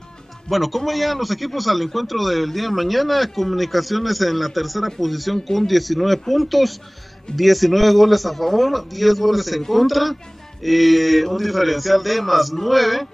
Bueno, ¿cómo llegan los equipos al encuentro del día de mañana? Comunicaciones en la tercera posición con 19 puntos, 19 goles a favor, 10 goles en contra, eh, un diferencial de más 9.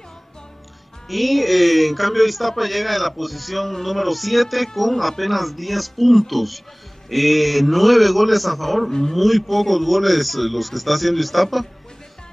Y eh, en cambio Iztapa llega en la posición número 7 con apenas 10 puntos. Eh, 9 goles a favor, muy pocos goles los que está haciendo Iztapa.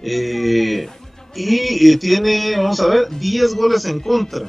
Eh, y tiene, vamos a ver, 10 goles en contra.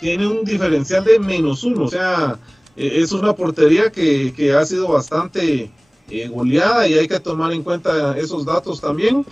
Tiene un diferencial de menos 1. O sea, e, es una portería que, que ha sido bastante eh, goleada y hay que tomar en cuenta esos datos también.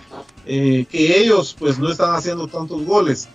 que ellos pues no están haciendo tantos goles.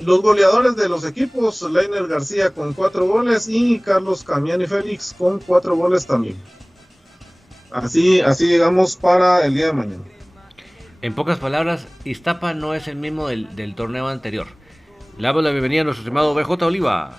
Los goleadores de los equipos, Leiner García con cuatro goles y Carlos Camiani Félix con cuatro goles también. Así, así llegamos para el día de mañana. En pocas palabras, Iztapa no es el mismo del, torneo anterior. Le damos la bienvenida a nuestro estimado BJ Oliva.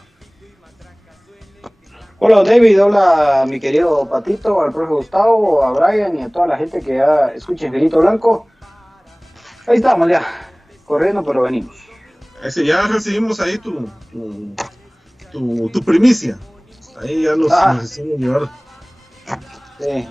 Hola David, hola mi querido Patito, al profe Gustavo, a Brian y a toda la gente que ya escucha Infinito Blanco. Ahí estamos ya, corriendo pero venimos. Ese, ya recibimos ahí tu, tu, primicia. Ahí ya nos, ah. llevar. Sí.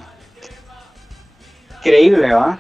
Increíble, ¿va?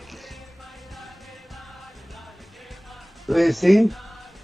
Pues sí.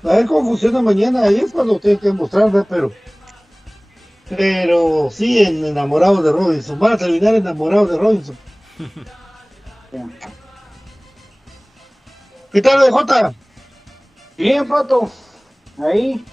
A ver cómo funciona mañana. Ahí es cuando tiene que mostrar, Pero. Pero sí, enamorado de Robinson. Van a terminar enamorados de Robinson. ¿Qué tal, Jota? Bien, Pato. Ahí.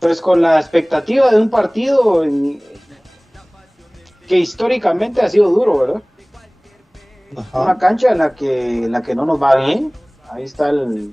Pues con la expectativa de un partido que históricamente ha sido duro, ¿verdad? Una cancha en la que la que no nos va bien. Ahí está el,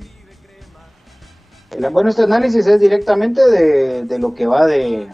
bueno, este análisis es directamente de, lo que va de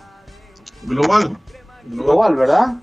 global, global, ¿verdad?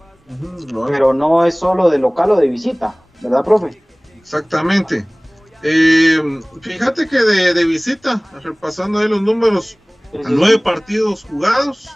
Pero no es solo de local o de visita, ¿verdad, profe? Exactamente. Eh, fíjate que de, visita, repasando ahí los números, nueve partidos jugados,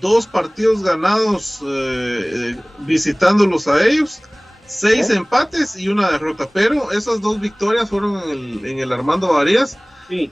dos partidos ganados eh, visitándolos a ellos, seis empates y una derrota. Pero esas dos victorias fueron en el, Armando Varías,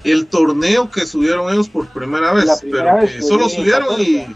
el torneo que subieron ellos por primera vez, pero solo subieron y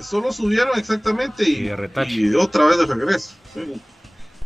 solo subieron exactamente y, y, otra vez de regreso.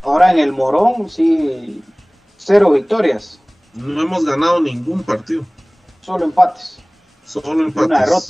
Ahora en el Morón sí Cero victorias. No hemos ganado ningún partido. Solo empates. Solo empates. Una derrota.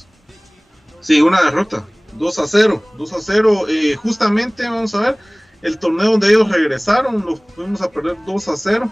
Sí, una derrota. 2 a 0. 2 a 0. Eh, justamente, vamos a ver, el torneo donde ellos regresaron, los fuimos a perder 2 a 0.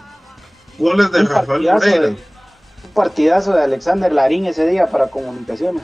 Goles de Rafael Moreira. un partidazo de Alexander Larín ese día para comunicaciones.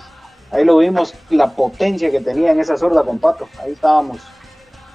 Ahí lo vimos, la potencia que tenía en esa sorda con Pato. Ahí estábamos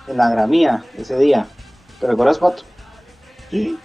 en la gramía ese día. ¿Te recuerdas, Pato? Sí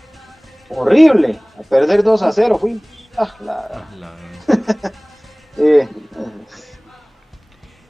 horrible. A perder 2 a 0 fuimos. Ah, la- Ah, la- eh,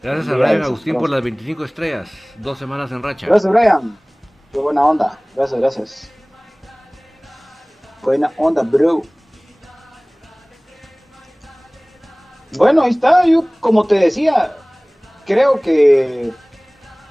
Gracias a Brian Agustín por las 25 estrellas. Dos semanas en racha. Gracias, Brian. Qué buena onda. Gracias, gracias. Buena onda, bro. Bueno, ahí está. Yo, como te decía, creo que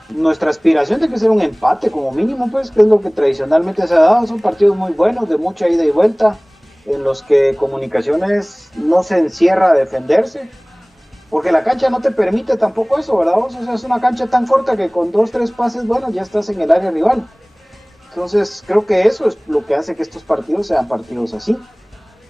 nuestra aspiración tiene que ser un empate, como mínimo, pues, que es lo que tradicionalmente se ha dado. Son partidos muy buenos, de mucha ida y vuelta, en los que Comunicaciones no se encierra a defenderse. Porque la cancha no te permite tampoco eso, ¿verdad? O sea, es una cancha tan corta que con dos, tres pases, bueno, ya estás en el área rival. Entonces, creo que eso es lo que hace que estos partidos sean partidos así.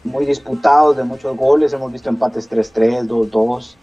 Muy disputados, de muchos goles. Hemos visto empates 3-3, 2-2,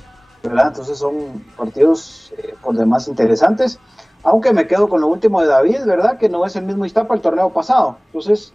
¿verdad? Entonces, son partidos eh, por demás interesantes. Aunque me quedo con lo último de David, ¿verdad? Que no es el mismo Iztapa el torneo pasado. Entonces,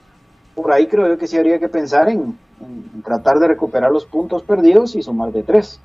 por ahí creo yo que sí habría que pensar en, en tratar de recuperar los puntos perdidos y sumar de tres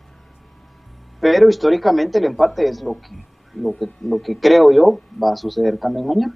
pero históricamente el empate es lo que, lo que, lo que creo yo va a suceder también mañana.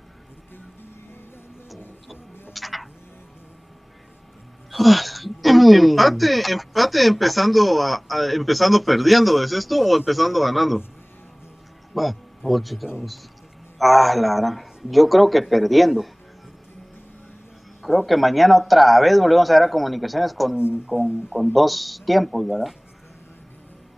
Empate, empate empezando a, a- empezando perdiendo, ¿es esto? ¿O empezando ganando? Va, por chicos. Ah, Lara, yo creo que perdiendo. Creo que mañana otra vez volvemos a ver a comunicaciones con, con, con dos tiempos, ¿verdad?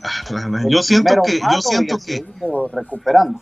Ah, Yo siento que, yo siento que, recuperando.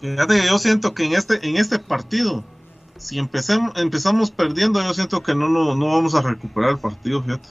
fíjate que yo siento que en este, en este partido, si empecemos, empezamos perdiendo, yo siento que no, no, no vamos a recuperar el partido, fíjate.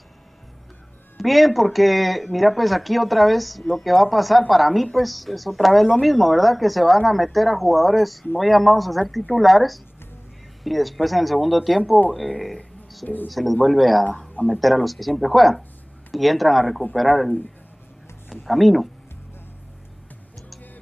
Bien, porque mira, pues aquí otra vez lo que va a pasar para mí, pues es otra vez lo mismo, ¿verdad? Que se van a meter a jugadores no llamados a ser titulares y después en el segundo tiempo eh, se, se les vuelve a, a meter a los que siempre juegan y entran a recuperar el, el camino.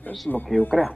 Eso es lo que yo creo.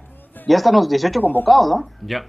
Ya están los 18 convocados, ¿no? Ya.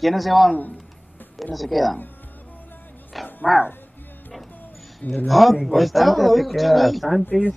¿Quiénes se van? ¿Quiénes se quedan? Wow. Los Ah, está, ahí se queda. Santis.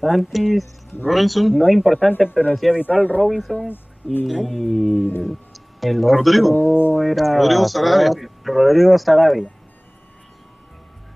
Santis, Robinson, no importante, pero sí habitual, Robinson. Y el otro Rodrigo. era. Rodrigo Sarabia. Rodrigo Sarabia.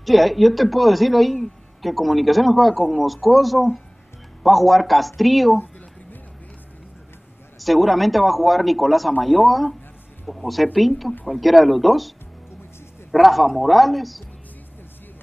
Sí, eh, yo te puedo decir ahí que Comunicaciones juega con Moscoso, va a jugar Castrillo, seguramente va a jugar Nicolás Amayoa o José Pinto, cualquiera de los dos, Rafa Morales,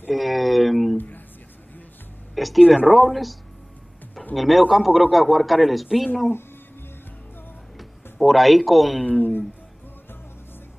eh, Steven Robles, en el medio campo creo que va a jugar Karel Espino, por ahí con,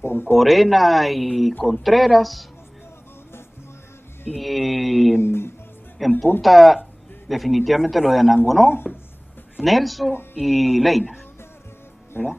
con Corena y Contreras. Y en punta, definitivamente lo de Anangonó, Nelson y Leina. ¿Verdad?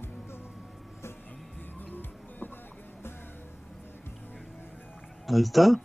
Ahí está.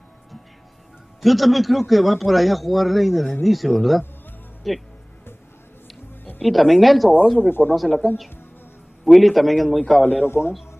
Yo también creo que va por ahí a jugar Reina en el inicio, ¿verdad? Y también Nelson, otro que conoce la cancha. Willy también es muy caballero con eso.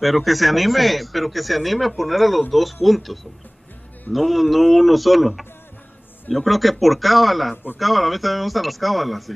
pero que se anime, pero que se anime a poner a los dos juntos, no, no uno solo. Yo creo que por cábala, por cábala, a mí también me gustan las cábalas, sí.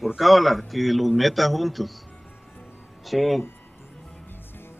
Por cábala, que los meta juntos. Sí.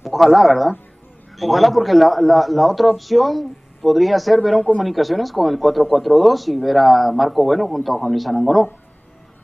Ojalá, ¿verdad? Ojalá porque la, la, la otra opción podría ser ver a un Comunicaciones con el 4-4-2 y ver a Marco Bueno junto a Juan Luis Anangonó.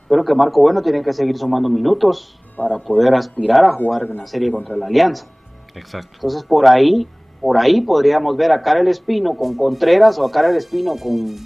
Creo que Marco Bueno tiene que seguir sumando minutos para poder aspirar a jugar en la serie contra la Alianza. Exacto. Entonces por ahí, por ahí podríamos ver a Karel Espino con Contreras o a Karel Espino con,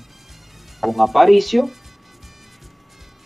con Aparicio.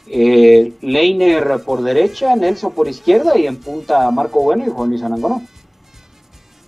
Eh, Leiner por derecha, Nelson por izquierda y en punta Marco Bueno y Juan Luis Anangonó.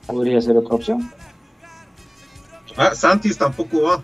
Podría ser otra opción. Ah, Santis tampoco va.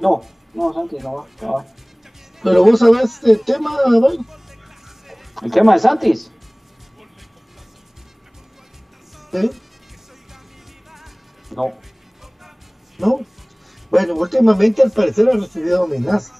No, no, Santi, no va. no va. Pero vos sabés el tema, David. El tema de Santis, ¿Eh? no. ¿No? Bueno, últimamente al parecer ha recibido amenazas.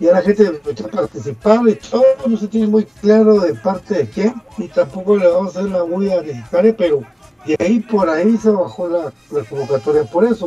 Y a la gente empezó a participar y todo no se tiene muy claro de parte de quién y tampoco le vamos a hacer la muy necesaria, pero de ahí por ahí se bajó la, la convocatoria por eso.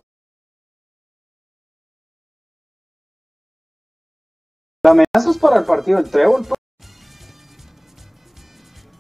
La amenaza es para el partido del Trébol. pues.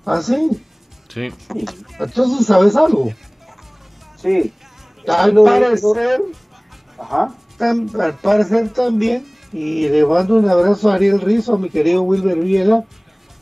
¿Ah, sí? Sí. Entonces, ¿sabes algo? Sí. Al parecer, Ajá. tam- al parecer también, y le mando un abrazo a Ariel Rizzo, a mi querido Wilber Viela,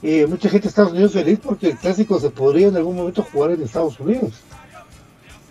y mucha gente de Estados Unidos feliz porque el clásico se podría en algún momento jugar en Estados Unidos.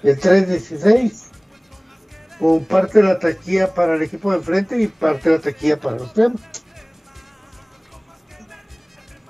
El 3-16, con parte de la taquilla para el equipo de enfrente y parte de la taquilla para los temas.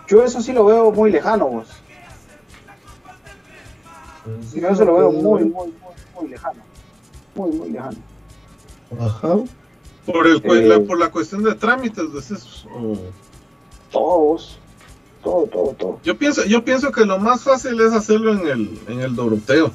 Yo eso sí lo veo muy lejano, vos. Yo eso lo veo muy, muy, muy, muy lejano. Muy, muy lejano. Ajá. Por, el, cu- Eh. la, por la cuestión de trámites, decís, o- Todos. Todo, todo, todo. Yo pienso, yo pienso que lo más fácil es hacerlo en el, en el Doroteo.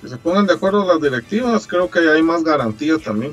Que se pongan de acuerdo las directivas, creo que hay más garantía también.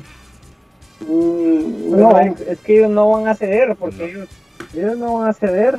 Mm, No, es que ellos no van a ceder, porque ellos, ellos no van a ceder.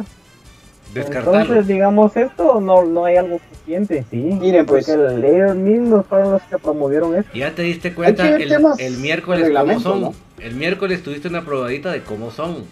Descartarlo. Entonces, digamos, esto no, no hay algo suficiente, sí. Miren, pues. El- ellos mismos fueron los que promovieron esto. Ya te diste cuenta el, miércoles cómo son. ¿no? El miércoles tuviste una probadita de cómo son.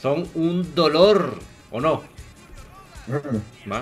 Son un dolor, ¿o no?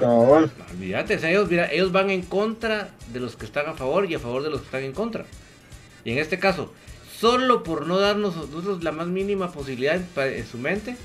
Cabal. Olvídate, o sea, ellos, mira, ellos van en contra de los que están a favor y a favor de los que están en contra. Y en este caso, solo por no darnos nosotros la más mínima posibilidad en, en su mente,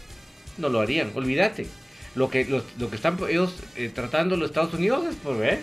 no lo harían. Olvídate. Lo que, los- lo que están ellos eh, tratando los Estados Unidos es por ver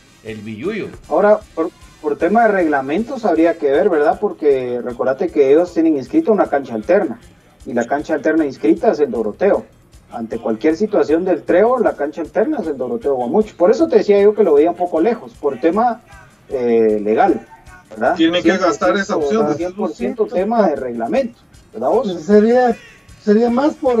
el billuyo. Ahora, por, por tema de reglamentos habría que ver, ¿verdad? Porque recordate que ellos tienen inscrita una cancha alterna. Y la cancha alterna inscrita es el Doroteo. Ante cualquier situación del treo, la cancha alterna es el Doroteo Guamuch. Por eso te decía yo que lo veía un poco lejos, por tema eh, legal, ¿verdad? Tiene que gastar esa opción. 100% tema de reglamento, ¿verdad vos? Sería, sería más por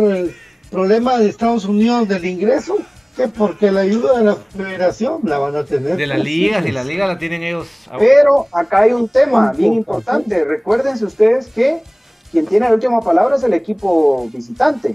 el problema de Estados Unidos del ingreso que porque la ayuda de la federación la van a tener. De las ligas, sí. y la liga la tienen ellos. a- Pero acá hay un tema bien importante. Recuérdense ustedes que quien tiene la última palabra es el equipo visitante.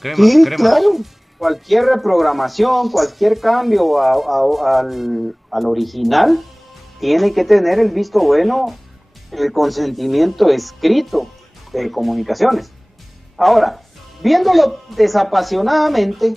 Crema, Sí, crema. claro. Cualquier reprogramación, cualquier cambio a- a- al, al original, tiene que tener el visto bueno, el consentimiento escrito de comunicaciones. Ahora, viéndolo desapasionadamente,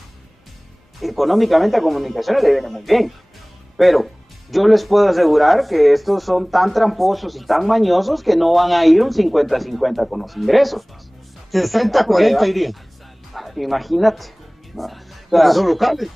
económicamente a comunicaciones le viene muy bien. Pero yo les puedo asegurar que estos son tan tramposos y tan mañosos que no van a ir un 50-50 con los ingresos. 60-40 iría. Imagínate. ¿no? O sea, Porque son locales.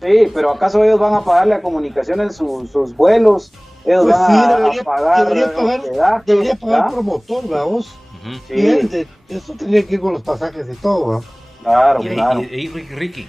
sí, pero ¿acaso ellos van a pagarle a comunicaciones sus, sus vuelos? Ellos Pues van sí, a, debería, a pagar debería pagar, hospedaje, debería pagar ¿verdad? promotor, vamos. Ujú. Sí, Y él de- eso tendría que ir con los pasajes y todo, claro, Y, claro. y- y Ricky, Ricky.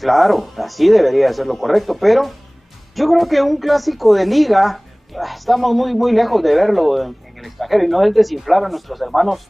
Claro, así debería ser lo correcto, pero yo creo que un clásico de liga, ah, estamos muy, muy lejos de verlo en, en el extranjero y no es desinflar a nuestros hermanos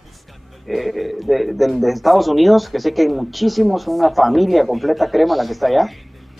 eh, de, de- de Estados Unidos, que sé que hay muchísimos, una familia completa crema la que está allá.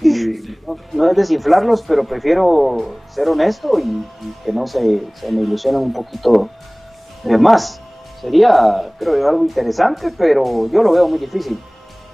Y no, no es desinflarlos, pero prefiero ser honesto y, y que no se, se me ilusionen un poquito de más. Sería, creo yo, algo interesante, pero yo lo veo muy difícil.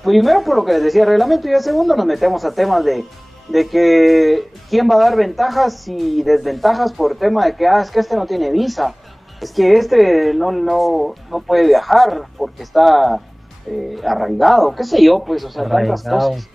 Primero por lo que les decía el reglamento y el segundo nos metemos a temas de, de que quién va a dar ventajas y desventajas por tema de que ah, es que este no tiene visa, es que este no, no, no puede viajar porque está eh, arraigado, qué sé yo, pues, o sea, tantas cosas,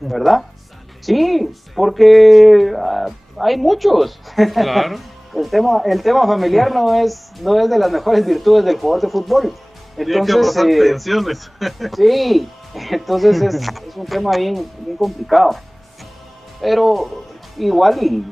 ¿verdad? Sí, porque ah, hay muchos. Claro. El tema, el tema familiar no es, no es de las mejores virtudes del jugador de fútbol. Entonces, eh, pensiones. Sí, entonces es, es un tema bien, bien complicado. Pero igual y,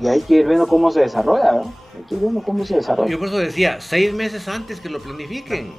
y hay que ir viendo cómo se desarrolla, ¿verdad? Hay que ir viendo cómo se desarrolla. Yo por eso decía, seis meses antes que lo planifiquen.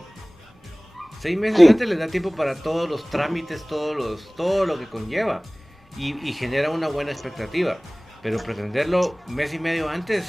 Seis meses Sí. antes les da tiempo para todos los trámites, todos los, todo lo que conlleva. Y, y genera una buena expectativa. Pero pretenderlo mes y medio antes,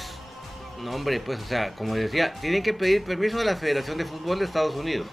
no hombre, pues, o sea, como decía, tienen que pedir permiso a la Federación de Fútbol de Estados Unidos.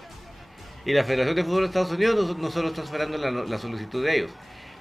Y la Federación de Fútbol de Estados Unidos no, solo está esperando la, solicitud de ellos.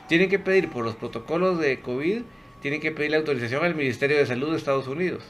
Tienen que pedir por los protocolos de COVID, tienen que pedir la autorización al Ministerio de Salud de Estados Unidos.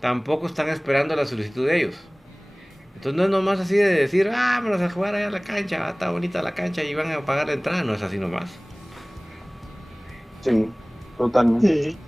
Tampoco están esperando la solicitud de ellos. Entonces no es nomás así de decir, ah, vamos a jugar allá a la cancha, ah, está bonita la cancha y van a pagar la entrada. No es así nomás. Sí, totalmente. Sí.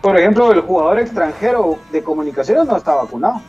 Por ejemplo, el jugador extranjero de comunicaciones no está vacunado.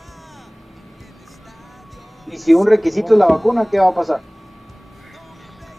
Y si un requisito es la vacuna, ¿qué va a pasar?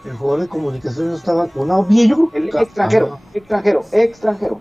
El jugador de comunicación no está vacunado. Bien, yo creo El que- extranjero, extranjero, extranjero,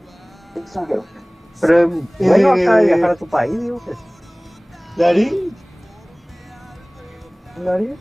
extranjero. Pero bueno, acá Eh, viajar a tu país, digo, pues. Darín,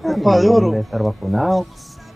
Copa de oro. debe estar vacunado.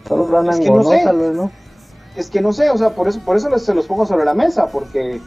Solo Es que no sé. tal vez, ¿no? Es que no sé, o sea, por eso, por eso les- se los pongo sobre la mesa, porque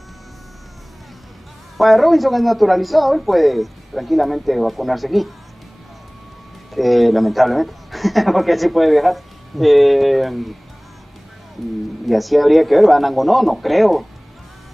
para Robinson es naturalizado, él puede tranquilamente vacunarse aquí. Eh, lamentablemente, porque él sí puede viajar. Eh, y, y así habría que ver, van o no, no creo.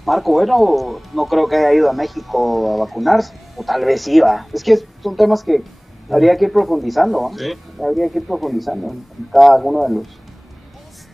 Marco Bueno no creo que haya ido a México a vacunarse, o tal vez iba. Es que son temas que habría que ir profundizando, ¿no? Sí. habría que ir profundizando en cada uno de los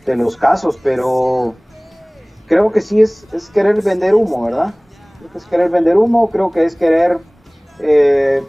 de los casos, pero creo que sí es, es querer vender humo, ¿verdad? Creo que es querer vender humo, creo que es querer eh,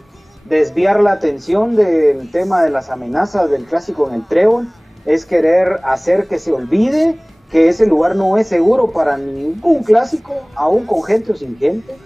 desviar la atención del tema de las amenazas del clásico en el trébol, es querer hacer que se olvide que ese lugar no es seguro para ningún clásico, aún con gente o sin gente.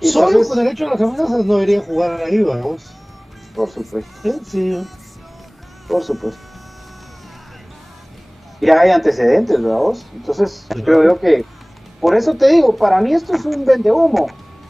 Solo con derecho a las amenazas no debería jugar ahí, vamos. por supuesto. Sí. Por supuesto. Ya hay antecedentes, ¿verdad vos? Entonces, creo yo que, por eso te digo, para mí esto es un vendehumo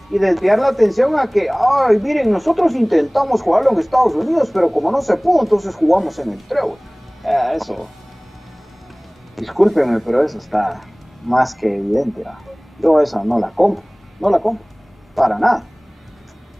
y desviar la atención a que, ay, miren, nosotros intentamos jugarlo en Estados Unidos, pero como no se pudo, entonces jugamos en el Trevor. Ah, eso, discúlpenme, pero eso está más que evidente. ¿verdad? Yo esa no la compro, no la compro, para nada,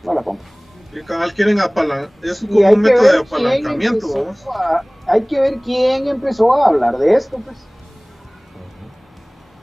no la compro. Y quieren apalancar. Es como un método de apalancamiento. vamos. a- hay que ver quién empezó a hablar de esto, pues.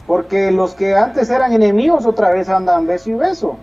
Porque los que antes eran enemigos otra vez andan beso y beso.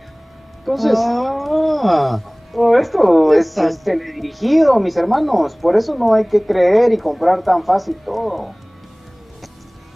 Entonces, Ah, todo esto es, es teledirigido, mis hermanos. Por eso no hay que creer y comprar tan fácil todo.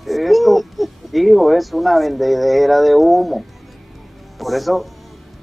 Esto, digo, es una vendedera de humo. Por eso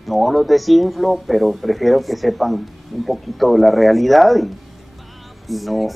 no los desinflo, pero prefiero que sepan un poquito la realidad y, y no,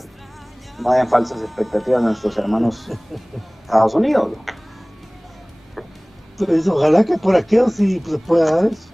no hayan falsas expectativas de nuestros hermanos Estados Unidos. ¿no? pues ojalá que por aquí sí se pueda dar eso.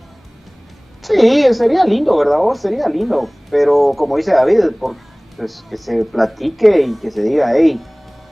Sí, sería lindo, ¿verdad? vos? sería lindo, pero como dice David, por, pues, que se platique y que se diga, hey,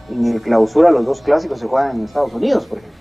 en el clausura los dos clásicos se juegan en Estados Unidos, por ejemplo.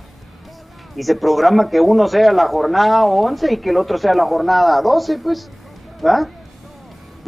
Y se programa que uno sea la jornada 11 y que el otro sea la jornada 12, pues, ¿verdad?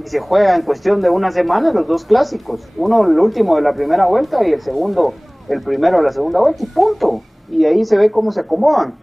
Y se juega en cuestión de una semana los dos clásicos, uno el último de la primera vuelta y el segundo el primero de la segunda vuelta y punto. Y ahí se ve cómo se acomodan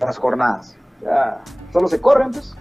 las jornadas. Ya, solo se corren, pues.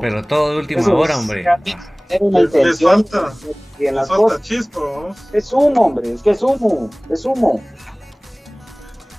Pero todo de última eso hora, es- hombre. Era una Les, les intención falta, y en les las falta cosas. Es humo, hombre, es que es humo, es humo.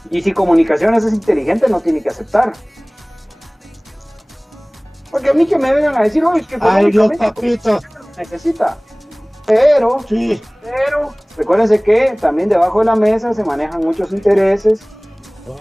Y si comunicaciones es inteligente, no tiene que aceptar. Porque a mí que me vengan a decir, oye, es que Ay, Dios, papito. necesita. Pero, Sí. pero, recuérdense que también debajo de la mesa se manejan muchos intereses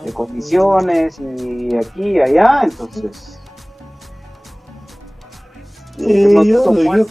de comisiones y aquí y allá, entonces no yo, yo,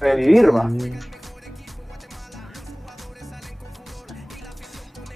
revivir va.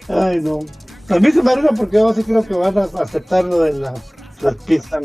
Ay, no. A mí se me porque yo sí creo que van a aceptar lo de la- las pistas.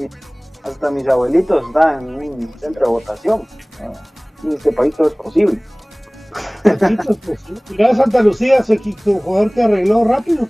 Hasta, mi- hasta mis abuelitos están en un centro de votación. Ah, En este país todo es posible. Mira, Santa Lucía, su, equi- su jugador que arregló rápido.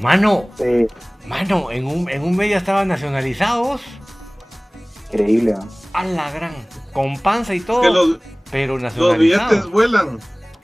Mano, mano, en un, en un medio estaban nacionalizados. increíble. ¿no? A la gran. Con panza y todo. Que los, pero los nacionalizados. billetes vuelan.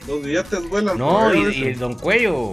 Los billetes vuelan. No, y, el Don Cuello.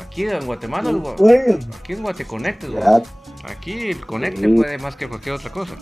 Aquí en Guatemala, Güey, aquí en Guateconectes, gua- Aquí el conecte Sí. puede más que cualquier otra cosa.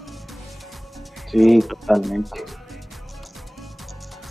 Sí, totalmente.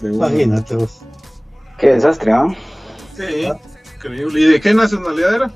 imagínate vos. Qué desastre, ¿ah? Sí, increíble. ¿Y de qué nacionalidad era?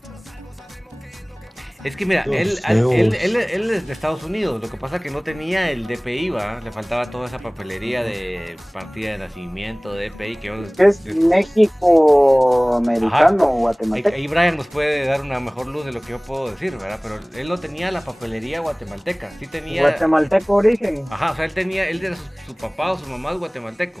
Es que mira, él, él, él, él es de Estados Unidos, lo que pasa que no tenía el DPI, ¿va? Le faltaba toda esa papelería de partida de nacimiento, DPI, que ahora- Es México americano o Ahí, guatemalteco. ahí Brian nos puede dar una mejor luz de lo que yo puedo decir, ¿verdad? Pero él no tenía la papelería guatemalteca, sí tenía... Guatemalteco origen. Ajá, o sea, él tenía, él era su, su papá o su mamá es guatemalteco,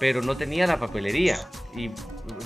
pero no tenía la papelería. Y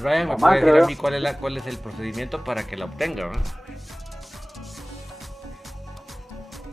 Brian me puede decir creo. a mí cuál es, la, cuál es el procedimiento para que la obtenga, ¿verdad?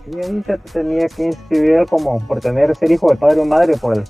Ahí se tenía que inscribir como por tener ser hijo de padre o madre por el,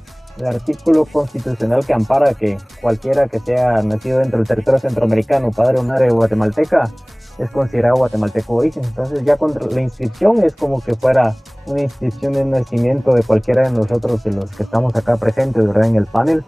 artículo constitucional que ampara que cualquiera que sea nacido dentro del territorio centroamericano, padre o madre guatemalteca, es considerado guatemalteco origen. Entonces ya contra la inscripción es como que fuera una inscripción de nacimiento de cualquiera de nosotros de los que estamos acá presentes ¿verdad? en el panel.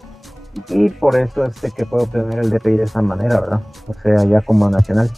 Y por eso es que puede obtener el DPI de esa manera, ¿verdad? O sea, ya como nacional.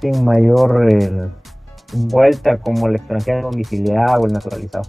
Sin mayor eh, vuelta como el extranjero domiciliado o el naturalizado.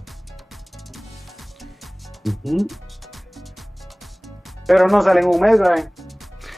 Pero no sale en un mes, Brian.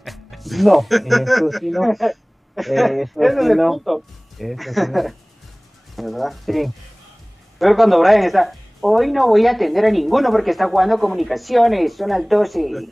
No, eso sí no. Eso Ese es sí el no. punto, Eso sí no. ¿verdad? Sí. Pero cuando Brian está, hoy no voy a atender a ninguno porque está jugando comunicaciones, son las 12.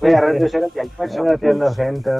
voy a agarrar dos horas de almuerzo. No atiendo gente.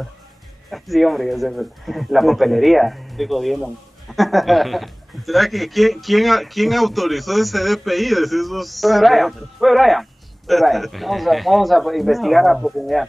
Sí, hombre, yo sé, pero la papelería. Estoy jodiendo. ¿Será que quién, quién, quién autorizó ese DPI? Decís vos. Fue Brian, fue Brian. Fue Brian. Vamos a, vamos a investigar a profundidad.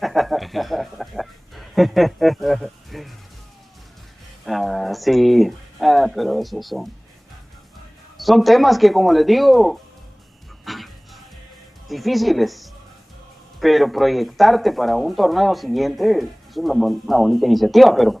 ah, sí. Ah, pero esos son. Son temas que, como les digo, difíciles. Pero proyectarte para un torneo siguiente es una, bonita iniciativa, pero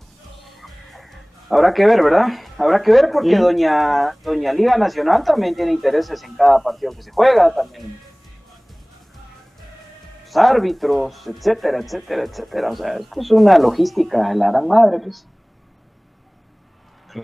habrá que ver, ¿verdad? Habrá que ver porque Sí. doña, doña Liga Nacional también tiene intereses en cada partido que se juega, también los árbitros, etcétera, etcétera, etcétera. O sea, esto es una logística de la gran madre, pues.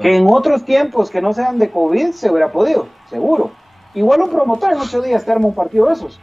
Que en otros tiempos que no sean de COVID se hubiera podido, seguro. Igual un promotor en ocho días te arma un partido de esos.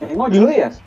En ocho días.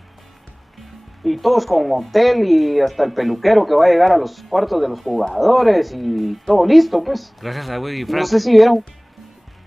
Y todos con hotel y hasta el peluquero que va a llegar a los cuartos de los jugadores y todo listo, pues. Gracias a Willy No Frank. sé si vieron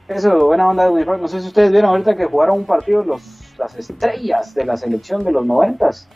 eso, buena onda de Winifred. No sé si ustedes vieron ahorita que jugaron un partido los, las estrellas de la selección de los noventas.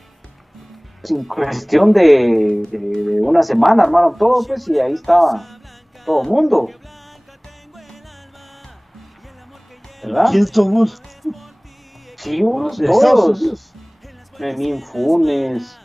Sin cuestión de, de- de una semana armaron todo, pues, y ahí estaba todo el mundo. ¿Verdad? ¿Quién somos? Sí, unos De Estados todos. Memín Funes.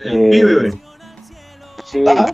El eh, pibe. Sí. Ah.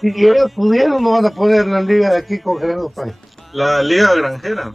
Si ellos pudieron, no van a poner la liga de aquí con Gerardo Páez. La Liga Granjera.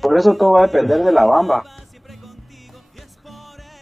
Por eso todo va a depender de la bamba.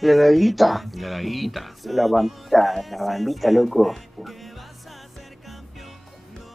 De la guita. De la guita. La bambita, la bambita, loco.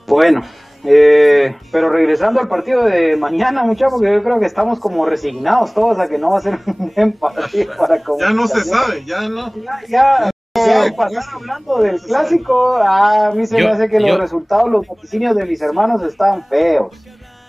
Bueno, eh, pero regresando al partido de mañana, muchachos, porque yo creo que estamos como resignados todos a que no va a ser un buen partido para Ya no se sabe, ya no. Ya, ya, ya pasar hablando del clásico, a mí se Yo- me hace que yo- los resultados, los vaticinios de mis hermanos están feos.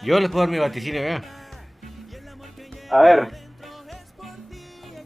Yo les puedo dar mi vaticinio, vea. A ver,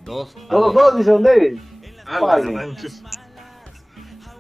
Dos. a todos dos, dice Don David. Ah, Vale.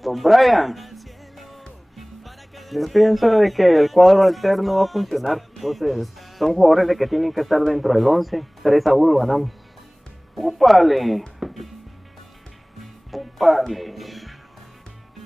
Don Brian, Yo pienso de que el cuadro alterno va a funcionar. Entonces, son jugadores de que tienen que estar dentro del 11. 3 a 1 ganamos. úpale. Úpale.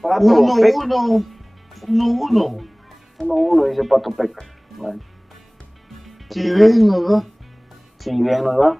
Pato Uno, Peca. uno. Uno, uno. Uno, uno, dice Pato Peca. Bueno, Si ven, nos va. si bien nos va.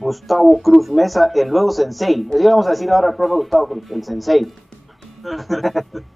Gustavo Cruz Mesa, el nuevo sensei. Le vamos a decir ahora al profe Gustavo Cruz, el sensei.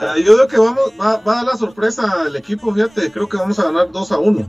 Ah, yo creo que vamos, va, va a dar la sorpresa al equipo, fíjate, creo que vamos a ganar 2 a 1.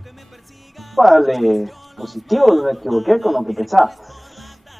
Vale, positivo, me equivoqué con lo que pensaba.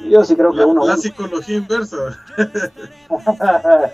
Yo sí creo que La, uno. la uno. psicología inversa.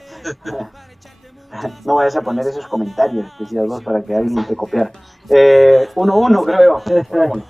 no vayas a poner esos comentarios, decías vos, para que alguien te copiara. Eh, uno, uno, creo yo. Uno, uno.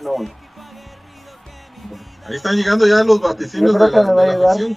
Uno, uno. Ahí están llegando ya los vaticinios de la, de la afición.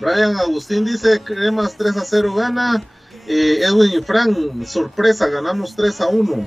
Brian Agustín dice, Cremas 3 a 0 gana. Eh, Edwin y Frank, sorpresa, ganamos 3 a 1.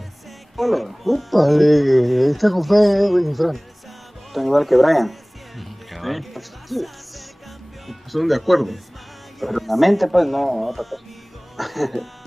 Hola. Úpale, está con fe, Edwin y Fran. Están igual que Brian. Son de acuerdo. Pero en la mente, pues no, otra cosa.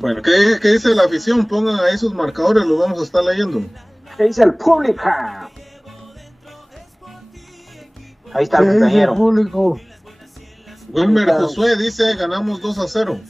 Bueno, ¿qué, qué dice la afición? Pongan ahí sus marcadores, los vamos a estar leyendo. ¿Qué dice el público? Ahí está el ¿Qué dice el compañero. público? Wilmer. Josué dice, ganamos 2 a 0.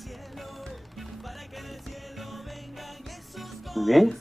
Muy bien.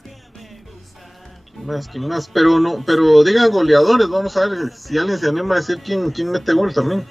¿Quién más? ¿Quién más? Pero no, pero digan goleadores, vamos a ver si alguien se anima a decir quién, quién mete gol también.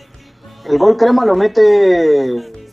El gol crema lo mete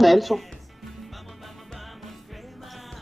Nelson.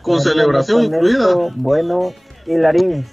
Con celebración incluida. Bueno, y Larín.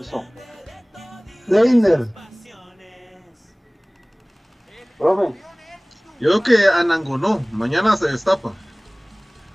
Eso. Leiner. Profe, Yo creo que Anangonó, mañana se destapa.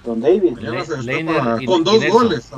Don David. Mañana se destapa con y dos Nelson. goles.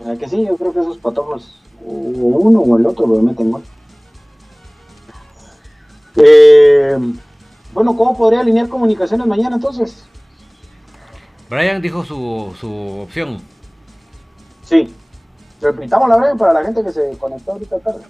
¿Verdad que sí? Yo creo que esos patojos, o uno o el otro, lo meten gol. Eh, bueno, ¿cómo podría alinear comunicaciones mañana entonces? Brian dijo su, su opción. Sí. Repitamos la breve para la gente que se conectó ahorita tarde.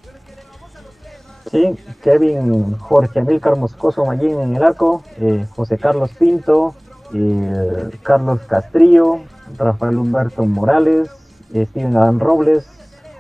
Sí, Kevin Jorge Amílcar Moscoso Mayín en el arco, eh, José Carlos Pinto, eh, Carlos Castrillo, Rafael Humberto Morales, eh, Steven Adán Robles,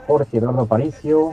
Jorge Eduardo Paricio,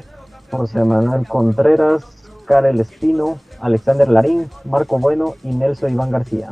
José Manuel Contreras, Karel Espino, Alexander Larín, Marco Bueno y Nelson Iván García.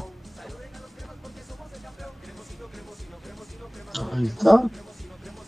Ahí está.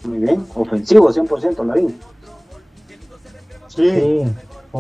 Muy bien. Ofensivo, 100% Larín. Sí. Sí,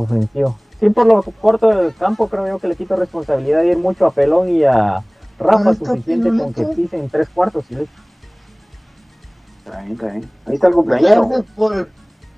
ofensivo. Sí, por lo corto del campo creo yo que le quito responsabilidad de ir mucho a Pelón y a Rafa, suficiente con que pisen tres cuartos y listo. Está bien, está bien. Ahí está el cumpleaños. Por el,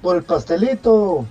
por el pastelito.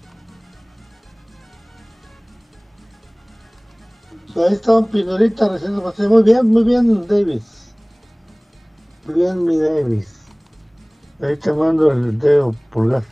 Ahí está un pinolita recién pastel. Muy bien, muy bien, Davis. Muy bien, mi Davis. Ahí te mando el dedo pulgar.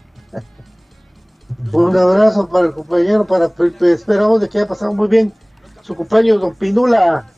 Un abrazo para el compañero, para. Esperamos de que haya pasado muy bien su cumpleaños, don Pinula.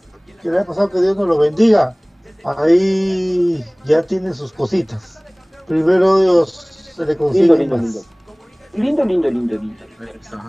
Que le haya pasado, que Dios nos lo bendiga. Ahí ya tiene sus cositas. Primero Dios se le consigue Lindo, lindo, más. lindo. Lindo, lindo, lindo, lindo.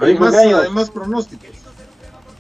Hay más, cumpleaños. hay más pronósticos.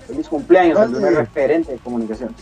Feliz cumpleaños al primer referente de comunicaciones.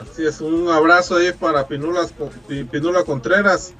Así es, un abrazo ahí para Pinulas, Pi- Pinula Contreras,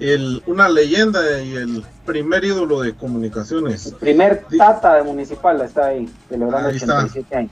el, una leyenda y el primer ídolo de comunicaciones. El primer tata de municipal está ahí, celebrando Ahí está. 87 años.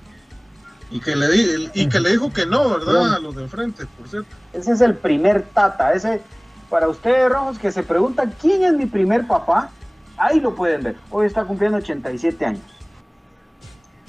Y que le, di- y que le dijo que no, ¿verdad? A los de enfrente, por cierto. Ese es el primer tata. Ese, para ustedes, rojos, que se preguntan quién es mi primer papá, ahí lo pueden ver. Hoy está cumpliendo 87 años.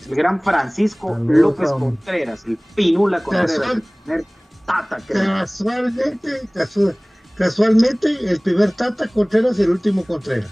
El gran Francisco Saludos, López hombre. Contreras, el Pinula Contreras, el primer tata. que- Casualmente, casu- casualmente, el primer Tata Contreras y el último Contreras.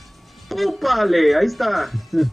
¡Púpale! Ahí está.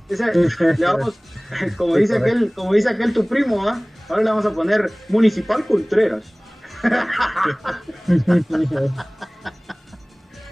Ese, le vamos, como dice aquel, como dice aquel tu primo, ¿ah? Ahora le vamos a poner Municipal Contreras.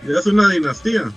Ya es una dinastía.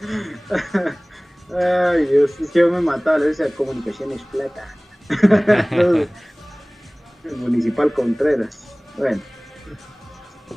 Ay, Dios, es que yo me mataba, le decía comunicaciones plata. El Municipal Contreras. Bueno.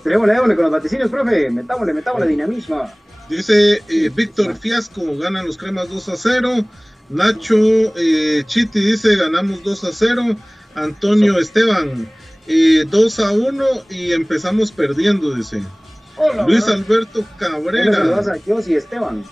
Démosle, démosle con los vaticinios, profe. Metámosle, metámosle dinamismo. Dice eh, Víctor Fiasco, ganan los cremas 2 a 0. Nacho eh, Chiti dice, ganamos 2 a 0. Antonio Esteban, eh, 2 a 1 y empezamos perdiendo, dice. Hola, Luis hola. Alberto ¿Cómo le saludas Cabrera, a y Esteban?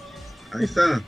ahí está.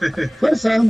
Fuerza.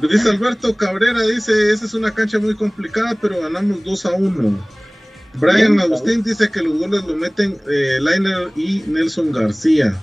Luis Alberto Cabrera dice, esa es una cancha muy complicada, pero ganamos 2 a 1. Brian Agustín dice que los goles lo meten eh, Lainer y Nelson García.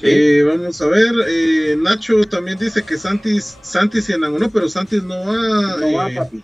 Sí. Eh, vamos a ver, eh, Nacho también dice que Santis, Santis y Anangonó, pero Santis no va. No va, eh, papi.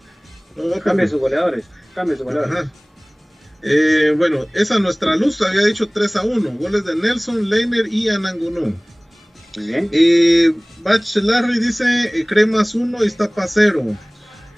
no va, Cambie papi. sus goleadores. Cambie sus goleadores. Bueno, esa nuestra luz había dicho 3 a 1. Goles de Nelson, Leiner y Anangonó. Muy bien. Bach Larry dice Cremas 1 y Iztapa 0.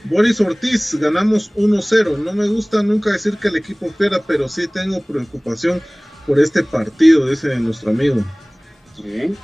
Boris Ortiz, ganamos 1-0. No me gusta nunca decir que el equipo pierda, pero sí tengo preocupación por este partido, dice nuestro amigo. Bien.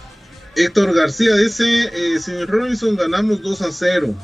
Héctor García dice, eh, sin Robinson ganamos 2 a 0.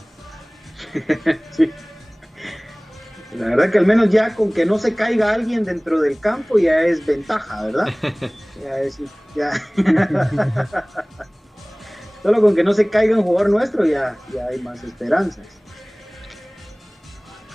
Sí. La verdad que al menos ya con que no se caiga alguien dentro del campo ya es ventaja, ¿verdad? Ya es, ya. Solo con que no se caiga un jugador nuestro ya, ya hay más esperanzas.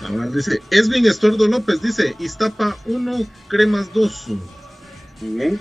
A ver, dice, Esvin Estuardo López dice, Iztapa 1, Cremas 2. Muy bien.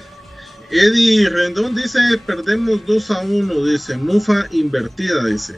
Eddie Rendón dice, perdemos 2 a 1, dice, Mufa invertida, dice.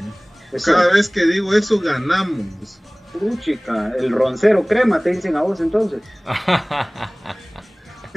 Eso. Cada vez que digo eso, ganamos. Uh, chica, el roncero crema, te dicen a vos entonces.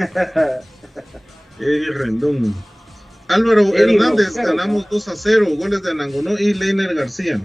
Eddie Rendón. Álvaro Eddie Hernández, Roncero, ganamos 2 a 0, goles de Anangonó y Leiner García.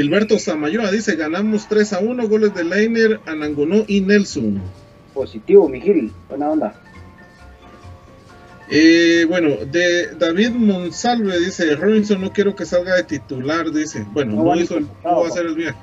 Gilberto Samayoa dice, ganamos 3 a 1, goles de Leiner, Anangonó y Nelson. Positivo, mi Gil. Buena onda. Eh, bueno, de David Monsalve dice, Robinson no quiero que salga de titular, dice. Bueno, No hizo el- no va a hacer el viaje.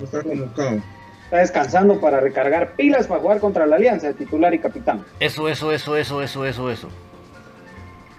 No está convocado. Está descansando para recargar pilas para jugar contra la Alianza, titular y capitán. Eso, eso, eso, eso, eso, eso, eso.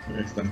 Ahí está.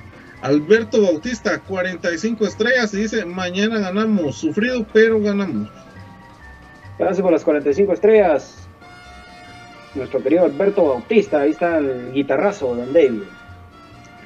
Alberto Bautista, 45 estrellas, y dice, mañana ganamos, sufrido, pero ganamos. Gracias por las 45 estrellas. Nuestro querido Alberto Bautista, ahí está el guitarrazo, Don David.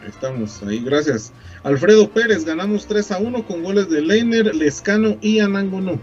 Ahí Estamos ahí, gracias. Alfredo Pérez, ganamos 3 a 1 con goles de Leiner, Lescano y Anangonó.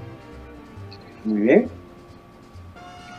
Muy bien.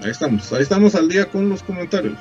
Ahí estamos, ahí estamos al día con los comentarios.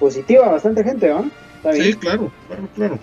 Positiva, bastante gente, bien. Sí, claro, claro, claro.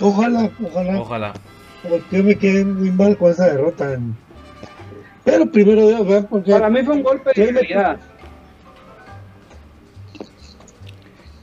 Ojalá, ojalá, Ojalá. porque yo me quedé muy mal con esa derrota. en- Pero primero Dios, ¿verdad? Porque Para mí fue un golpe de realidad.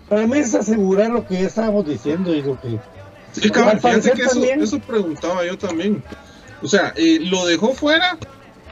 para mí es asegurar lo que ya estábamos diciendo y lo que Sí, cabrón, Al parecer fíjate que eso, también- eso preguntaba yo también. O sea, eh, ¿lo dejó fuera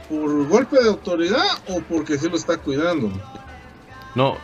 por golpe de autoridad o porque sí lo está cuidando? No,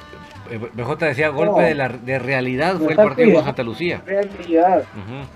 BJ decía golpe No. de, la, de realidad fue el partido con. Santa Lucía. Realidad,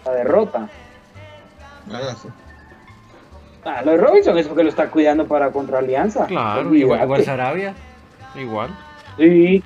la derrota. Ah, sí. Ah, lo de Robinson es porque lo está cuidando para contra Alianza. Claro, igual, igual Sarabia. Igual. Sí,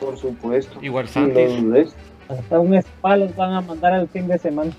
por supuesto. Igual Santis. dudes. Hasta un spa los van a mandar al fin de semana.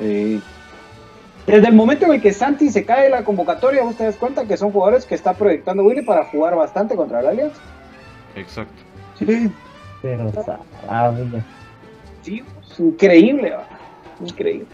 Sí. Desde el momento en el que Santi se cae de la convocatoria, vos te das cuenta que son jugadores que está proyectando Willy para jugar bastante contra la Alianza. Exacto. sí, Pero Sarabia. Sí, es increíble, va. increíble.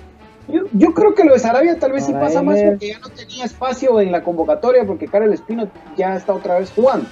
Yo, yo creo que lo de Sarabia tal vez sí pasa más porque ya no tenía espacio en la convocatoria porque Karel Espino ya está otra vez jugando.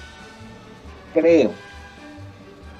Creo.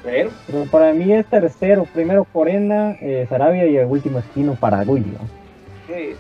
Pero, Pero para mí es tercero. Primero Corena, eh, Sarabia y el último Espino para Willy. ¿no? ¿qué es?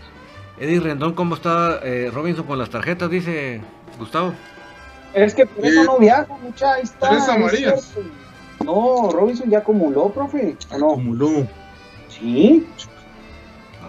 Eddie Rendón, ¿cómo está eh, Robinson con las tarjetas? Dice Gustavo. Es que por eso Eh, no viaja, mucha, ahí está. tres es amarillas. No, Robinson ya acumuló, profe. ¿o no? Acumuló. Sí,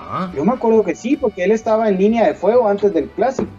Ah, yo me acuerdo que sí, porque él estaba en línea de fuego antes del clásico.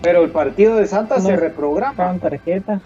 Pero el partido de Santa No. se reprograma. Sacaron tarjeta.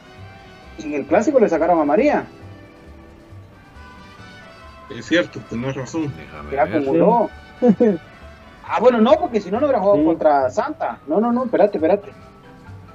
En el clásico le sacaron a María. Es cierto, tenés razón. déjame Ya ver. acumuló. ah, bueno, no, porque si no, no hubiera jugado Sí. contra Santa. No, no, no, espérate, espérate.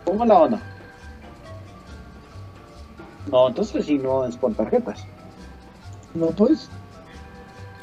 ¿Cómo es la onda? No, entonces sí, no es por tarjetas. no pues.